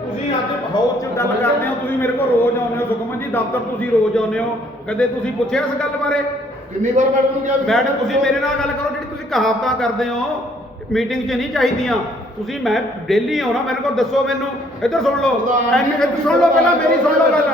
ਤੁਸੀਂ ਅੱਜ ਹਾਊਸ 'ਚ ਗੱਲ ਕਰਦੇ ਹੋ ਤੁਸੀਂ ਮੇਰੇ ਕੋਲ ਰੋਜ਼ ਆਉਂਦੇ ਹੋ ਸੁਖਮਨ ਜੀ ਦਫ਼ਤਰ ਤੁਸੀਂ ਰੋਜ਼ ਆਉਂਦੇ ਹੋ। ਕਦੇ ਤੁਸੀਂ ਪੁੱਛਿਆ ਇਸ ਗੱਲ ਬਾਰੇ? ਕਿੰਨੀ ਵਾਰ ਮੈਡਮ ਨੂੰ ਕਿਹਾ ਮੈਡਮ ਤੁਸੀਂ ਮੇਰੇ ਨਾਲ ਗੱਲ ਕਰੋ ਜਿਹੜੀ ਤੁਸੀਂ ਕਹਾਵਤਾਂ ਕਰਦੇ ਹੋ ਮੀਟਿੰਗ 'ਚ ਨਹੀਂ ਚਾਹੀਦੀਆਂ। ਤੁਸੀਂ ਮੈਂ ਡੇਲੀ ਆਉਣਾ ਮੇਰੇ ਕੋਲ ਦੱਸੋ ਮੈਨੂੰ। ਇੱਧਰ ਸੁਣ ਲਓ। ਐਨ ਇੱਧਰ ਸੁਣ ਲਓ ਪਹਿਲਾਂ ਮੇਰੀ ਸੁਣ ਲਓ ਗੱਲ।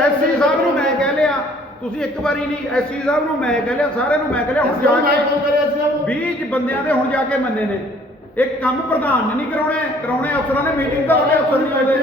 ਐਸਸੀ ਸਾਹਿਬ ਨੂੰ ਮੈਂ ਕਹਿ ਲਿਆ। ਤੁਸੀਂ ਇੱਕ ਵਾਰੀ ਨਹੀਂ ਐਸਸੀ ਸਾਹਿਬ ਨੂੰ ਮੈਂ ਕਹਿ ਲਿਆ ਸਾਰਿਆਂ ਨੂੰ ਮੈਂ ਕਹਿ ਲਿਆ ਹੁਣ ਜਾ ਕੇ ਕਰਿਆ ਸੀ ਉਹਨੂੰ 20 ਬੰਦਿਆਂ ਦੇ ਹੁਣ ਜਾ ਕੇ ਮੰਨੇ ਨੇ। ਇਹ ਕੰਮ ਪ੍ਰਧਾਨ ਨੇ ਨਹੀਂ ਕਰਾਉਣੇ ਕਰਾਉਣੇ ਅਫਸਰਾਂ ਨੇ ਮੀਟਿੰਗ ਦਾ ਉਹਦੇ ਅਫਸਰ ਨਹੀਂ ਆਉਂਦੇ।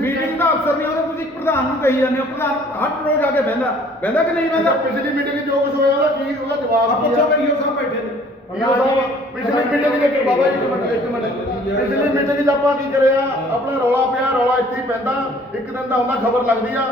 ਮੀਟਿੰਗ ਦਾ ਅਫਸਰ ਨਹੀਂ ਆਉਂਦਾ ਤੁਸੀਂ ਪ੍ਰਧਾਨ ਨੂੰ ਕਹੀ ਜਾਂਦੇ ਹੋ। ਪ੍ਰਧਾਨ ਹਰ ਰੋਜ਼ ਆ ਕੇ ਬਹਿੰਦਾ। ਬਹਿੰਦਾ ਕਿ ਨਹੀਂ ਬਹਿੰਦਾ? ਪਿਛਲੀ ਮੀਟਿੰਗ ਜੋ ਕੁਝ ਹੋਇਆ ਉਹਦਾ ਕੀ ਉਹਦਾ ਜਵਾਬ ਕੀ ਪੁੱਛੋ ਆ? ਕਰੀਓ ਸਾਹਿਬ ਬੈਠੇ ਸਾਹਿਬ ਪਿਛਲੀ ਮੀਟਿੰਗ ਦੇ ਬਾਬਾ ਜੀ ਇੱਕ ਮਿੰਟ ਇੱਕ ਮਿੰਟ। ਪਿਛਲੀ ਮੀਟਿੰਗ 'ਚ ਆਪਾਂ ਕੀ ਕਰਿਆ ਆਪਣਾ ਰੌਲਾ ਪਿਆ ਰੌਲਾ ਇੱਥੇ ਹੀ ਪੈਂਦਾ। ਇੱਕ ਦਿਨ ਦਾ ਹੁੰਦਾ ਖਬਰ ਲੱਗਦੀ ਆ।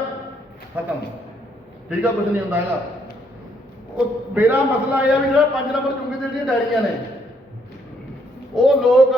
ਖਤਮ। ਠੀਕ ਆ ਕੁਝ ਨਹੀਂ ਹੁੰਦਾ ਹੈਗਾ। ਉਹ ਮੇਰਾ ਮਸਲਾ ਇਹ ਆ ਵੀ ਜਿਹੜਾ 5 ਨੰਬਰ ਚੁੰਗੀ ਦੇ ਜਿਹੜੀਆਂ ਡੈਰੀਆਂ ਨੇ ਉਹ ਲੋਕ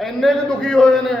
ਇੰਨੇ ਕੁ ਦੁਖੀ ਹੋਏ ਨੇ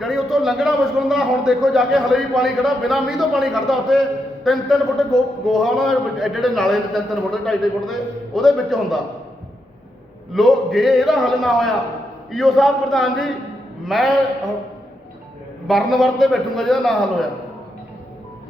ਜਾਣੀ ਉੱਥੋਂ ਲੰਘਣਾ ਮੁਸ਼ਕਲ ਹੁੰਦਾ। ਹੁਣ ਦੇਖੋ ਜਾ ਕੇ ਹਲੇ ਵੀ ਪਾਣੀ ਖੜਾ ਬਿਨਾਂ ਮੀਂਹ ਤੋਂ ਪਾਣੀ ਖੜਦਾ ਉੱਥੇ। ਤਿੰਨ ਤਿੰਨ ਫੁੱਟ ਗੋਹਾ ਉਹਨਾਂ ਦੇ ਐਡੇ ਐਡੇ ਨਾਲੇ ਤਿੰਨ ਤਿੰਨ ਫੁੱਟ ਢਾਈ ਢਾਈ ਫੁੱਟ ਦੇ ਉਹਦੇ ਵਿੱਚ ਹੁੰਦਾ। ਲੋਕ ਜੇ ਇਹਦਾ ਹੱਲ ਨਾ ਹੋਇਆ। ਈਓ ਸਾਹਿਬ ਪ੍ਰਧਾਨ ਜੀ ਮੈਂ ਅਹ, ਵਰਨ ਵਰ ਤੇ ਬੈਠੂੰਗਾ ਜਿਹਦਾ ਨਾ ਹੱਲ ਹੋਇਆ।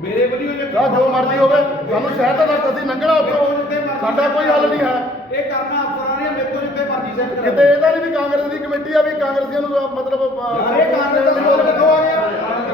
ਮੇਰੇ ਵੱਲੋਂ ਜੇ ਆ ਜੋ ਮਰਜ਼ੀ ਹੋਵੇ ਸਾਨੂੰ ਸ਼ਹਿਰ ਦਾ ਦੱਸ ਅਸੀਂ ਲੰਘਣਾ ਉੱਥੋਂ। ਸਾਡਾ ਕੋਈ ਹੱਲ ਨਹੀਂ ਹੈ। ਇਹ ਕਰਨਾ ਅਫਸਰਾਂ ਨੇ ਮੇਰੇ ਤੋਂ ਜਿੱਤੇ ਮਰਜ਼ੀ ਸੈੱਟ ਕਰਾ ਕਿਤੇ ਇਹਦਾ ਨਹੀਂ ਵੀ ਕਾਂਗਰਸ ਦੀ ਕਮੇਟੀ ਆ ਵੀ ਕਾਂਗਰਸੀਆਂ ਨੂੰ ਮਤਲਬ ਅਹ, ਯਾਰ ਇਹ ਕਾਂਗਰਸ ਦਾ ਸਵਾਲ ਕਿੱਥੋਂ ਆ ਗਿਆ?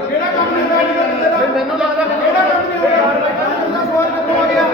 ਕਿਹੜਾ ਕੰਮ ਨਹੀਂ ਹੋਇਆ ਮੈਨੂੰ ਲੱਗਦਾ ਕਿਹੜਾ ਕੰਮ ਨਹੀਂ ਹੋਇਆ ਸਵਾਲ ਕਿੱਥੋਂ ਆ ਗਿਆ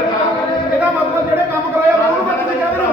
ਇਹਦਾ ਮਤਲਬ ਜਿਹੜੇ ਕੰਮ ਕਰਾਇਆ ਉਹਨੂੰ ਮੈਂ ਤੁਸੀਂ ਕਹਿੰਦੇ ਹੋ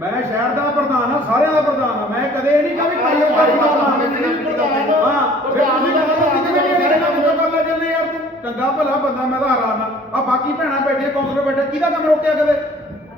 ਮੈਂ ਸ਼ਹਿਰ ਦਾ ਪ੍ਰਧਾਨ ਹਾਂ ਸਾਰਿਆਂ ਦਾ ਪ੍ਰਧਾਨ ਹਾਂ ਮੈਂ ਕਦੇ ਇਹ ਨਹੀਂ ਕਿਹਾ ਵੀ ਕਾਂਗਰਸ ਦਾ ਪ੍ਰਧਾਨ ਹਾਂ ਹਾਂ ਫਿਰ ਤੁਸੀਂ ਕਹਿੰਦੇ ਕਿ ਕਿਵੇਂ ਨਹੀਂ ਇਹਦਾ ਕੰਮ ਕਰ ਲੈ ਜਾਂਦੇ ਯਾਰ ਤੂੰ ਚੰਗਾ ਭਲਾ ਬੰਦਾ ਮੈਂ ਤਾਂ ਹੈਰਾਨ ਆ। ਆ ਬਾਕੀ ਭੈਣਾਂ ਬੈਠੀਆਂ ਕੌਂਸਲਰ ਬੈਠੇ ਕਿਹਦਾ ਕੰਮ ਰੋਕਿਆ ਕਦੇ?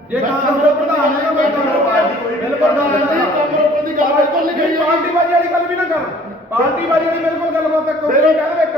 ਜੇ ਕਾਂਗਰਸ ਦਾ ਪ੍ਰਧਾਨ ਹੈ ਤਾਂ ਮੈਂ ਕੰਮ ਰੋਕਿਆ ਬਿਲਕੁਲ ਗੱਲ ਨਹੀਂ ਕੰਮ ਰੋਕਣ ਦੀ ਗੱਲ ਬਿਲਕੁਲ ਨਹੀਂ ਕਹੀ ਪਾਰਟੀ ਬਾਜੀ ਵਾਲੀ ਗੱਲ ਵੀ ਨਾ ਕਰ। ਪਾਰਟੀ ਬਾਜੀ ਵਾਲੀ ਬਿਲਕੁਲ ਗੱਲਬਾਤ ਹੈ ਕੋਈ ਕਹਿੰਦੇ ਇੱਕ।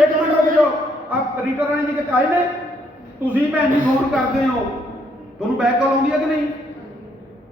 ਇੱਕ ਮਿੰਟ ਰੁਕ ਜਾਓ। ਆ ਰੀਟਰ ਰਾਣੀ ਜੀ ਕਿਤੇ ਆਏ ਨੇ? ਤੁਸੀਂ ਭੈਣ ਜੀ ਫੋਨ ਕਰਦੇ ਹੋ। ਤੁਹਾਨੂੰ ਬੈਕ ਕਾਲ ਆਉਂਦੀ ਹੈ ਕਿ ਨਹੀਂ?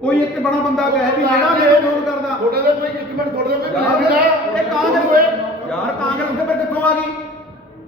ਕੋਈ ਇੱਕ ਬੜਾ ਬੰਦਾ ਕਹੇ ਵੀ ਜਿਹੜਾ ਮੇਰੇ ਫੋਨ ਕਰਦਾ। ਤੁਹਾਡੇ ਦੇ ਕੋਈ ਇੱਕ ਮਿੰਟ ਤੁਹਾਡੇ ਦੇ ਕੋਈ ਇਹ ਕਾਂਗਰਸ ਯਾਰ ਕਾਂਗਰਸ ਦੇ ਫਿਰ ਕਿੱਥੋਂ ਆ ਗਈ?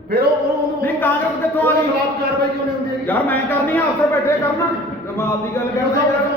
ਫਿਰ ਉਹ ਉਹਨੂੰ ਨਹੀਂ ਕਾਂਗਰਸ ਕਿੱਥੋਂ ਆ ਗਈ? ਖਿਲਾਫ ਕਾਰਵਾਈ ਕਿਉਂ ਨਹੀਂ ਹੁੰਦੀ ਹੈਗੀ? ਯਾਰ ਮੈਂ ਕਰਨੀ ਆ ਅਫਸਰ ਬੈਠੇ ਕਰਨਾ। ਕਮਾਲ ਦੀ ਗੱਲ ਕਰਦਾ। ਯਾਰ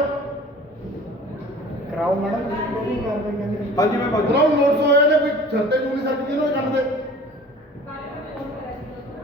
ਕਰਾਓ ਮੈਡਮ ਕੋਈ ਕਾਰਵਾਈ ਕਹਿੰਦੇ ਹਾਂਜੀ ਮੈਂ ਬਾਜੂ ਬਰਾਉਨ ਨੋਟਸ ਹੋਏ ਨੇ ਕੋਈ ਛੱਤੇ ਨੂੰ ਨਹੀਂ ਸਕਦੀ ਇਹਨਾਂ ਦੇ ਕੱਢ ਦੇ?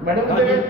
ਮੈਡਮ ਦੇ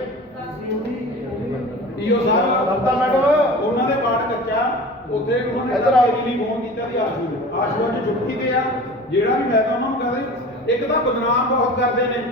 ਈਓ ਸਾਹਿਬ ਦত্তা ਮੈਡਮ। ਉਹਨਾਂ ਦੇ ਪਾਠ ਕੱਚਾ ਉੱਥੇ ਉਹਨਾਂ ਨੇ ਇੱਧਰ ਆਓ। ਮੇਰੀ ਫੋਨ ਕੀਤਾ ਸੀ ਆਸ਼ੂ। ਆਸ਼ੂ ਅੱਜ ਛੁੱਟੀ ਤੇ ਆ। ਜਿਹੜਾ ਵੀ ਮੈਂ ਤਾਂ ਉਹਨਾਂ ਨੂੰ ਕਹਿੰਦਾ ਇੱਕ ਤਾਂ ਬਦਨਾਮ ਬਹੁਤ ਕਰਦੇ ਨੇ।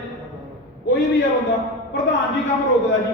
ਕੋਈ ਵੀ ਆ ਬੰਦਾ ਪ੍ਰਧਾਨ ਜੀ ਕੰਮ ਰੋਕਦਾ ਜੀ।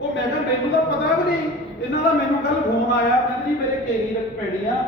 ਉਹ ਮੈਂ ਕਿਹਾ ਮੈਨੂੰ ਤਾਂ ਪਤਾ ਵੀ ਨਹੀਂ ਇਹਨਾਂ ਦਾ ਮੈਨੂੰ ਕੱਲ ਫੋਨ ਆਇਆ ਕਹਿੰਦੇ ਜੀ ਮੇਰੇ ਕੇਗੀ ਰੱਖ ਪੈਣੀ ਆ।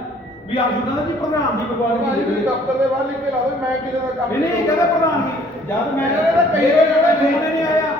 ਵੀ ਆਸ਼ੂ ਕਹਿੰਦਾ ਜੀ ਪ੍ਰਧਾਨ ਜੀ ਬਗਵਾਨ ਤੁਸੀਂ ਦਫ਼ਤਰ ਦੇ ਬਾਹਰ ਲਿਖ ਕੇ ਲਾਓ ਮੈਂ ਕਿਸੇ ਦਾ ਕੰਮ ਨਹੀਂ ਨਹੀਂ ਕਹਿੰਦਾ ਪ੍ਰਧਾਨ ਜੀ ਜਦ ਮੈਂ ਕਹਿੰਦਾ ਕਈ ਵਾਰ ਕਹਿੰਦਾ ਫੋਨ ਨਹੀਂ ਆਇਆ।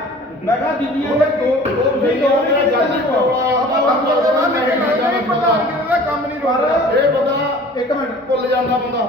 ਮੈਂ ਕਿਹਾ ਜਿੰਨੀਆਂ ਦੇ ਦੋ ਦੋ ਨਹੀਂ ਦੋ ਮੇਰਾ ਜੱਜ ਕੋਲਾ ਆਪਾਂ ਦਫ਼ਤਰ ਦੇ ਬਾਹਰ ਲਿਖ ਕੇ ਲਾਉਂਦੇ ਪ੍ਰਧਾਨ ਕਿਸੇ ਦਾ ਕੰਮ ਨਹੀਂ ਰੋਕਦਾ। ਇਹ ਬੰਦਾ ਇੱਕ ਮਿੰਟ ਭੁੱਲ ਜਾਂਦਾ ਬੰਦਾ।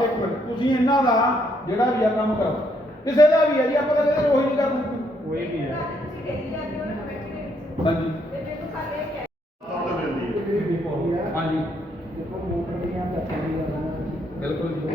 ਤੁਸੀਂ ਇਹਨਾਂ ਦਾ ਜਿਹੜਾ ਵੀ ਆ ਕੰਮ ਕਰੋ। ਕਿਸੇ ਦਾ ਵੀ ਹੈ ਜੀ ਆਪਾਂ ਤਾਂ ਕਹਿੰਦੇ ਉਹੀ ਨਹੀਂ ਕਰਨਾ। ਕੋਈ ਵੀ ਹੈ। ਹਾਂਜੀ। ਬਿਲਕੁਲ ਜੀ।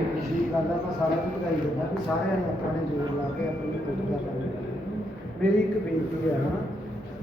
ਮੇਰੀ ਇੱਕ ਬੇਨਤੀ ਹੈ ਨਾ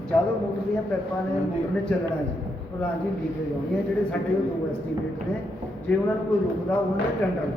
ਜਦੋਂ ਮੋਟਰ ਦੀਆਂ ਪਾਈਪਾਂ ਨੇ ਮੋਟਰ ਨੇ ਚੱਲਣਾ ਜੀ ਪ੍ਰਧਾਨ ਜੀ ਲੀਕੇਜ ਆਉਣੀ ਹੈ ਜਿਹੜੇ ਸਾਡੇ ਉਹ ਦੋ ਐਸਟੀਮੇਟ ਨੇ ਜੇ ਉਹਨਾਂ ਨੂੰ ਕੋਈ ਰੁਕਦਾ ਉਹਨਾਂ ਨੇ ਟੈਂਡਰ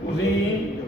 ਤੁਸੀਂ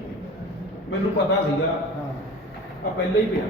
ਮੈਨੂੰ ਪਤਾ ਸੀਗਾ। ਹਾਂ। ਆ ਪਹਿਲਾਂ ਹੀ ਪਿਆ।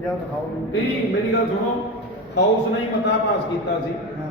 ਜਾਂ ਦਿਖਾਓ। ਮੈਨੂੰ। ਨਹੀਂ ਮੇਰੀ ਗੱਲ ਸੁਣੋ। ਹਾਊਸ ਨੇ ਹੀ ਮਤਾ ਪਾਸ ਕੀਤਾ ਸੀ। ਹਾਂ।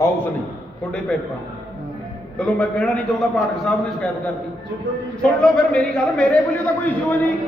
ਹਾਊਸ ਨੇ ਤੁਹਾਡੇ ਪੈਪਾਂ ਹਾਂ। ਚਲੋ ਮੈਂ ਕਹਿਣਾ ਨਹੀਂ ਚਾਹੁੰਦਾ ਪਾਠਕ ਸਾਹਿਬ ਨੇ ਸ਼ਿਕਾਇਤ ਕਰਤੀ। ਸੁਣ ਲਓ ਫਿਰ ਮੇਰੀ ਗੱਲ ਮੇਰੇ ਵੱਲੋਂ ਤਾਂ ਕੋਈ ਇਸ਼ੂ ਨਹੀਂ।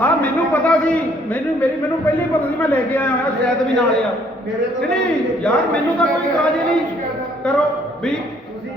ਹਾਂ ਮੈਨੂੰ ਪਤਾ ਸੀ। ਮੈਨੂੰ ਮੇਰੀ ਮੈਨੂੰ ਪਹਿਲਾਂ ਪਤਾ ਸੀ ਮੈਂ ਲੈ ਕੇ ਆਇਆ ਹੋਇਆ ਸ਼ਿਕਾਇਤ ਵੀ ਨਾਲ ਆ। ਨਹੀਂ ਯਾਰ ਮੈਨੂੰ ਤਾਂ ਕੋਈ ਹੀ ਨਹੀਂ। ਕਰੋ। ਵੀ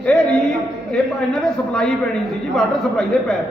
ਇਹ ਰੀ, ਇਹ ਇਹਨਾਂ ਦੇ ਸਪਲਾਈ ਪੈਣੀ ਸੀ ਜੀ ਵਾਟਰ ਸਪਲਾਈ ਦੇ ਪੈਪ।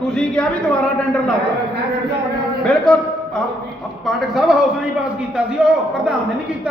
ਤੁਸੀਂ ਕਿਹਾ ਵੀ ਦੁਬਾਰਾ ਟੈਂਡਰ ਲਾ ਦਿਓ। ਬਿਲਕੁਲ ਆ- ਸਾਹਿਬ ਹਾਊਸ ਨੇ ਪਾਸ ਕੀਤਾ ਸੀ, ਉਹ ਪ੍ਰਧਾਨ ਨੇ ਨਹੀਂ ਕੀਤਾ।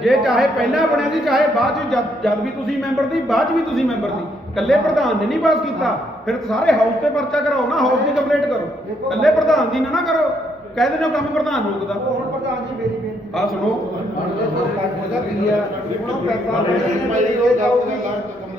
ਜੇ ਚਾਹੇ ਪਹਿਲਾਂ ਬਣਿਆ ਸੀ, ਚਾਹੇ ਬਾਅਦ ਚ ਜਦ ਵੀ ਤੁਸੀਂ ਮੈਂਬਰ ਦੀ ਬਾਅਦ ਚ ਵੀ ਤੁਸੀਂ ਮੈਂਬਰ ਦੀ ਇਕੱਲੇ ਪ੍ਰਧਾਨ ਨੇ ਨਹੀਂ ਪਾਸ ਕੀਤਾ। ਫਿਰ ਸਾਰੇ ਹਾਊਸ ਤੇ ਪਰਚਾ ਕਰਾਓ ਨਾ ਹਾਊਸ ਦੀ ਕੰਪਲੀਟ ਕਰੋ। ਇਕੱਲੇ ਪ੍ਰਧਾਨ ਦੀ ਨਾ ਨਾ ਕਰੋ। ਕਹਿ ਦਿੰਦੇ ਹੋ ਕੰਮ ਪ੍ਰਧਾਨ ਰੋਕਦਾ? ਹੁਣ ਪ੍ਰਧਾਨ ਜੀ ਮੇਰੀ ਬੇਨਤੀ ਆ ਸੁਣੋ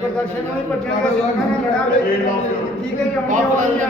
ਪ੍ਰਦਰਸ਼ਨ ਵਾਲੇ ਬੱਚਿਆਂ ਦਾ ਸਵਾਗਤ ਨਾਲ ਲੜਾਂਗੇ ਠੀਕ ਹੈ ਜੀ ਆਪਣੀ ਆਵਾਜ਼ ਆ।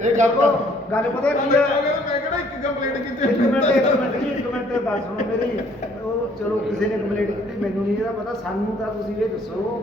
ਇਹ ਗੱਲ ਤਾਂ ਗੱਲ ਪਤਾ ਕੀ ਆ ਮੈਂ ਕਿਹੜਾ ਇੱਕ ਕੰਪਲੇਂਟ ਕੀਤੀ ਇੱਕ ਮਿੰਟ ਇੱਕ ਮਿੰਟ ਜੀ, ਇੱਕ ਮਿੰਟ ਗੱਲ ਸੁਣੋ ਮੇਰੀ। ਉਹ ਚਲੋ ਕਿਸੇ ਨੇ ਕੰਪਲੇਂਟ ਕੀਤੀ ਮੈਨੂੰ ਨਹੀਂ ਇਹਦਾ ਪਤਾ। ਸਾਨੂੰ ਤਾਂ ਤੁਸੀਂ ਇਹ ਦੱਸੋ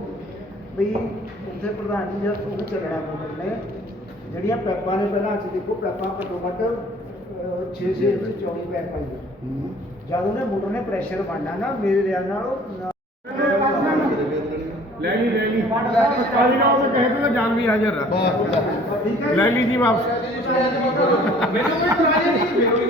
ਵੀ ਉੱਥੇ ਪ੍ਰਧਾਨ ਜੀ ਜਦ ਨੇ ਜਿਹੜੀਆਂ ਪੈਪਾਂ ਨੇ ਪਹਿਲਾਂ ਅੱਜ ਦੇਖੋ ਪੈਪਾਂ ਘੱਟੋ ਘੱਟ 6 6 ਇੰਚ ਚੌੜੀ ਪੈਪ ਆਈ ਜਦ ਉਹਨੇ ਮੋਟਰ ਨੇ ਪ੍ਰੈਸ਼ਰ ਬਣਨਾ ਨਾ ਮੇਰੇ ਰਿਆਲ ਨਾਲ ਉਹ ਲੈ ਲਈ ਲੈ ਲਈ। ਕਾਲੀ ਨਾ ਉਹ ਕਹੇ ਤਾਂ ਜਾਨ ਵੀ ਹਾਜ਼ਰ ਆ। ਹੈ ਲੈ ਲਈ ਜੀ ਵਾਪਸ। ਮੈਨੂੰ ਕੋਈ ਨਹੀਂ ਉਹੀ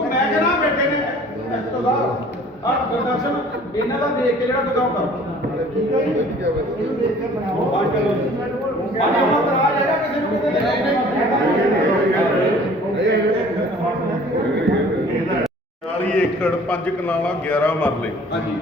ਮੈਂ ਕਹਿੰਦਾ ਬੈਠੇ ਨੇ ਐਸਟੋ ਸਾਹਿਬ ਆ ਪ੍ਰਦਰਸ਼ਨ ਇਹਨਾਂ ਦਾ ਦੇਖ ਕੇ ਜਿਹੜਾ ਬਤਾਓ ਕਰ। ਠੀਕ ਹੈ ਜੀ। ਇਹਨੂੰ ਦੇਖ ਕੇ ਬਣਾਓ। ਹਾਂ ਚਲੋ ਉਹ ਕਿਸੇ ਨੂੰ ਕਿਤੇ ਨਹੀਂ। 40 ਏਕੜ 5 ਕਨਾਲਾਂ 11 ਮਰਲੇ। ਹਾਂਜੀ।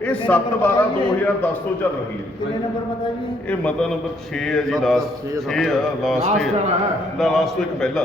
ਇਹ 7 12 2010 ਤੋਂ ਚੱਲ ਰਹੀ ਹੈ। ਕਿੰਨੇ ਨੰਬਰ ਮਤਾ ਜੀ? ਇਹ ਮਤਾ ਨੰਬਰ 6 ਹੈ ਜੀ ਲਾਸਟ 6 ਆ ਲਾਸਟ ਹੈ। ਦਾ ਲਾਸਟ ਤੋਂ ਇੱਕ ਪਹਿਲਾ।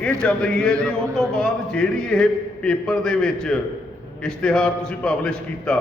ਇਹ ਚੱਲ ਰਹੀ ਹੈ ਜੀ ਉਸ ਤੋਂ ਬਾਅਦ ਜਿਹੜੀ ਇਹ ਪੇਪਰ ਦੇ ਵਿੱਚ ਇਸ਼ਤਿਹਾਰ ਤੁਸੀਂ ਪਬਲਿਸ਼ ਕੀਤਾ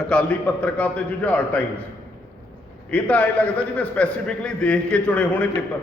ਅਕਾਲੀ ਪੱਤਰਕਾਰ ਤੇ ਜੁਝਾਰ ਟਾਈਮਸ ਇਹ ਤਾਂ ਐ ਲੱਗਦਾ ਜਿਵੇਂ ਸਪੈਸੀਫਿਕਲੀ ਦੇਖ ਕੇ ਚੁਣੇ ਹੋਣੇ ਪੇਪਰ।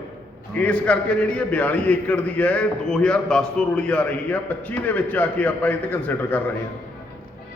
ਇਸ ਕਰਕੇ ਜਿਹੜੀ ਇਹ 42 ਏਕੜ ਦੀ ਹੈ ਇਹ 2010 ਤੋਂ ਰੁਲੀ ਆ ਰਹੀ ਹੈ 25 ਦੇ ਵਿੱਚ ਆ ਕੇ ਆਪਾਂ ਇਹ ਤੇ ਕੰਸੀਡਰ ਕਰ ਰਹੇ ਹਾਂ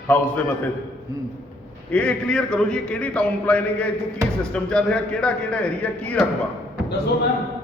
ਹਾਊਸ ਦੇ ਮੱਥੇ ਤੇ। ਇਹ ਕਲੀਅਰ ਕਰੋ ਜੀ ਇਹ ਕਿਹੜੀ ਟਾਊਨ ਪਲਾਨਿੰਗ ਹੈ ਇੱਥੇ ਕੀ ਸਿਸਟਮ ਚੱਲ ਰਿਹਾ ਕਿਹੜਾ ਕਿਹੜਾ ਏਰੀਆ ਕੀ ਰਕਬਾ? ਦੱਸੋ ਮੈਮ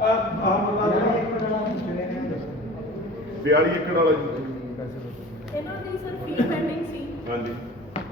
ਆ ਆ ਮਤਾ 42 ਏਕੜ ਵਾਲਾ ਜੀ। ਇਹਨਾਂ ਦੀ ਸਰ ਫੀ ਪੈਂਡਿੰਗ ਸੀ। ਹਾਂਜੀ।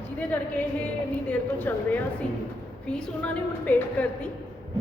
ਜਿਹਦੇ ਕਰਕੇ ਇਹ ਇੰਨੀ ਦੇਰ ਤੋਂ ਚੱਲ ਰਿਹਾ ਸੀ। ਫੀਸ ਉਹਨਾਂ ਨੇ ਹੁਣ ਪੇਡ ਕਰਤੀ।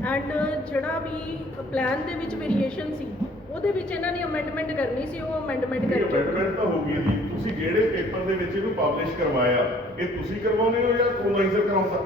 ਐਂਡ ਜਿਹੜਾ ਵੀ ਪਲਾਨ ਦੇ ਵਿੱਚ ਵੇਰੀਏਸ਼ਨ ਸੀ ਉਹਦੇ ਵਿੱਚ ਇਹਨਾਂ ਨੇ ਅਮੈਂਡਮੈਂਟ ਕਰਨੀ ਸੀ ਉਹ ਅਮੈਂਡਮੈਂਟ ਕਰਕੇ। ਅਪਾਇੰਟਮੈਂਟ ਤਾਂ ਹੋ ਗਈ ਜੀ ਤੁਸੀਂ ਜਿਹੜੇ ਪੇਪਰ ਦੇ ਵਿੱਚ ਇਹਨੂੰ ਪਬਲਿਸ਼ ਕਰਵਾਇਆ ਇਹ ਤੁਸੀਂ ਕਰਵਾਉਂਦੇ ਹੋ ਜਾਂ ਕੋਲੋਨਾਈਜ਼ਰ ਕਰਾਉਂਦਾ?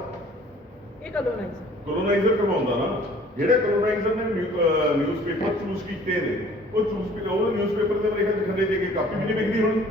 ਇਹ ਕਦੋਂ ਨਹੀਂ ਸੀ ਕੋਲੋਨਾਈਜ਼ਰ ਕਰਵਾਉਂਦਾ ਨਾ। ਜਿਹੜੇ ਕੋਲੋਨਾਈਜ਼ਰ ਨੇ ਨਿਊਜ਼ਪੇਪਰ ਚੂਜ਼ ਕੀਤੇ ਨੇ ਉਹ ਚੂਜ਼ ਕੀਤੇ ਉਹ ਨਿਊਜ਼ਪੇਪਰ ਦੇ ਮੇਰੇ ਖਿਆਲ ਖੰਡੇ ਦੇ ਕੇ ਕਾਪੀ ਵੀ ਨਹੀਂ ਵਿਕਦੀ ਹੋਣੀ।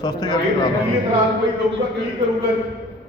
ਸਸਤੇ ਇਹ ਕੀ ਇਤਰਾਜ਼ ਕੋਈ ਲੋਕਾਂ ਕੀ ਕਰੂਗਾ?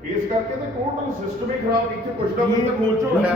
ਇਸ ਕਰਕੇ ਤੇ ਟੋਟਲ ਸਿਸਟਮ ਹੀ ਖਰਾਬ ਇੱਥੇ ਕੁਛ ਨਾ ਕੁਛ ਤਾਂ ਝੋਲ ਹੈ।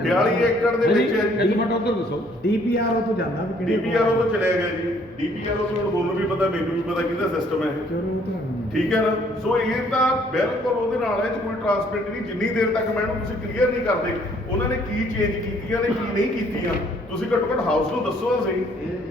42 ਏਕੜ ਦੇ ਵਿੱਚ ਹੈ ਜੀ ਇੱਕ ਮਿੰਟ ਉਧਰ ਦੱਸੋ। ਡੀਪੀਆਰ ਤੋਂ ਜਾਂਦਾ ਵੀ ਕਿਹੜੇ ਡੀਪੀਆਰਓ ਤੋਂ ਚਲਿਆ ਗਿਆ ਜੀ। ਡੀਪੀਆਰਓ ਤੋਂ ਹੁਣ ਤੁਹਾਨੂੰ ਵੀ ਪਤਾ ਮੈਨੂੰ ਵੀ ਪਤਾ ਕਿਹਦਾ ਸਿਸਟਮ ਹੈ ਇਹ। ਚਲੋ ਠੀਕ ਹੈ ਨਾ? ਸੋ ਇਹ ਤਾਂ ਬਿਲਕੁਲ ਉਹਦੇ ਨਾਲ ਹੈ ਕੋਈ ਟਰਾਂਸਪੇਰੈਂਟ ਨਹੀਂ। ਜਿੰਨੀ ਦੇਰ ਤੱਕ ਮੈਨੂੰ ਤੁਸੀਂ ਕਲੀਅਰ ਨਹੀਂ ਕਰਦੇ ਉਹਨਾਂ ਨੇ ਕੀ ਚੇਂਜ ਕੀਤੀਆਂ ਨੇ ਕੀ ਨਹੀਂ ਕੀਤੀਆਂ? ਤੁਸੀਂ ਘੱਟੋ ਘੱਟ ਹਾਊਸ ਨੂੰ ਦੱਸੋ ਤਾਂ ਸਹੀ।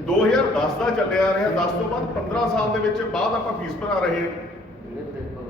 2010 ਦਾ ਚੱਲਿਆ ਰਿਹਾ। 10 ਤੋਂ ਬਾਅਦ 15 ਸਾਲ ਦੇ ਵਿੱਚ ਬਾਅਦ ਆਪਾਂ ਫੀਸ ਭਰਾ ਰਹੇ ਹਾਂ।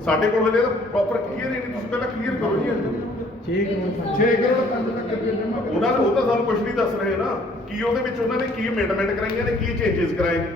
ਸਾਡੇ ਕੋਲ ਹਲੇ ਤਾਂ ਪ੍ਰੋਪਰ ਕਲੀਅਰ ਹੀ ਨਹੀਂ ਤੁਸੀਂ ਪਹਿਲਾਂ ਕਲੀਅਰ ਕਰੋ ਜੀ। 6 ਕਰੋੜ 6 ਕਰੋੜ 5 ਲੱਖ ਰੁਪਏ ਜਮ੍ਹਾਂ ਉਹਨਾਂ ਨੇ ਉਹ ਤਾਂ ਸਾਨੂੰ ਕੁਝ ਨਹੀਂ ਦੱਸ ਰਹੇ ਨਾ। ਕੀ ਉਹਦੇ ਵਿੱਚ ਉਹਨਾਂ ਨੇ ਕੀ ਅਮੈਂਡਮੈਂਟ ਕਰਾਈਆਂ ਨੇ ਕੀ ਚੇਂਜਸ ਕਰਾਏ ਨੇ?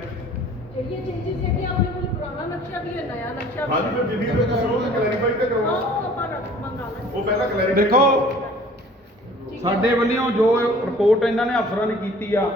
ਜਿਹੜੀਆਂ ਚੇਂਜਸ ਹੈਗੀਆਂ ਆਪਣੇ ਕੋਲ ਪੁਰਾਣਾ ਨਕਸ਼ਾ ਵੀ ਹੈ ਨਇਆ ਨਕਸ਼ਾ ਵੀ ਹਾਂਜੀ ਫਿਰ ਜਿੰਨੀ ਦੇਰ ਤੁਸੀਂ ਉਹ ਕਲੈਰੀਫਾਈ ਤਾਂ ਹਾਂ ਕਰਵਾਓ ਉਹ ਆਪਾਂ ਰੱਖ ਮੰਗਾ ਲਾਂਗੇ। ਉਹ ਪਹਿਲਾਂ ਕਲੈਰੀਫਾਈ ਦੇਖੋ ਸਾਡੇ ਵੱਲੋਂ ਜੋ ਰਿਪੋਰਟ ਇਹਨਾਂ ਨੇ ਅਫਸਰਾਂ ਨੇ ਕੀਤੀ ਆ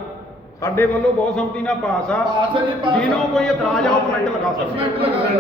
ਸਾਡੇ ਵੱਲੋਂ ਬਹੁਤ ਸੰਮਤੀ ਨਾਲ ਪਾਸ ਆ ਪਾਸ ਜੀ ਪਾਸ ਜਿਹਨੂੰ ਕੋਈ ਇਤਰਾਜ਼ ਆ ਉਹ ਕਮੈਂਟ ਲਗਾ ਸਕਦਾ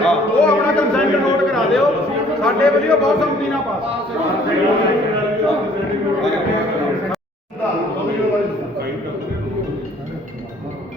ਹਾਂ, ਉਹ ਆਪਣਾ ਕੰਸੈਂਟ ਨੋਟ ਕਰਾ ਦਿਓ ਸਾਡੇ ਵੱਲੋਂ ਬਹੁਤ ਸੰਮਤੀ ਨਾਲ ਪਾਸ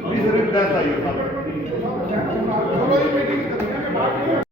ਵੀ ਸਿਰਫ ਦੱਸ ਆਈ ਚਲੋ ਜੀ ਮੀਟਿੰਗ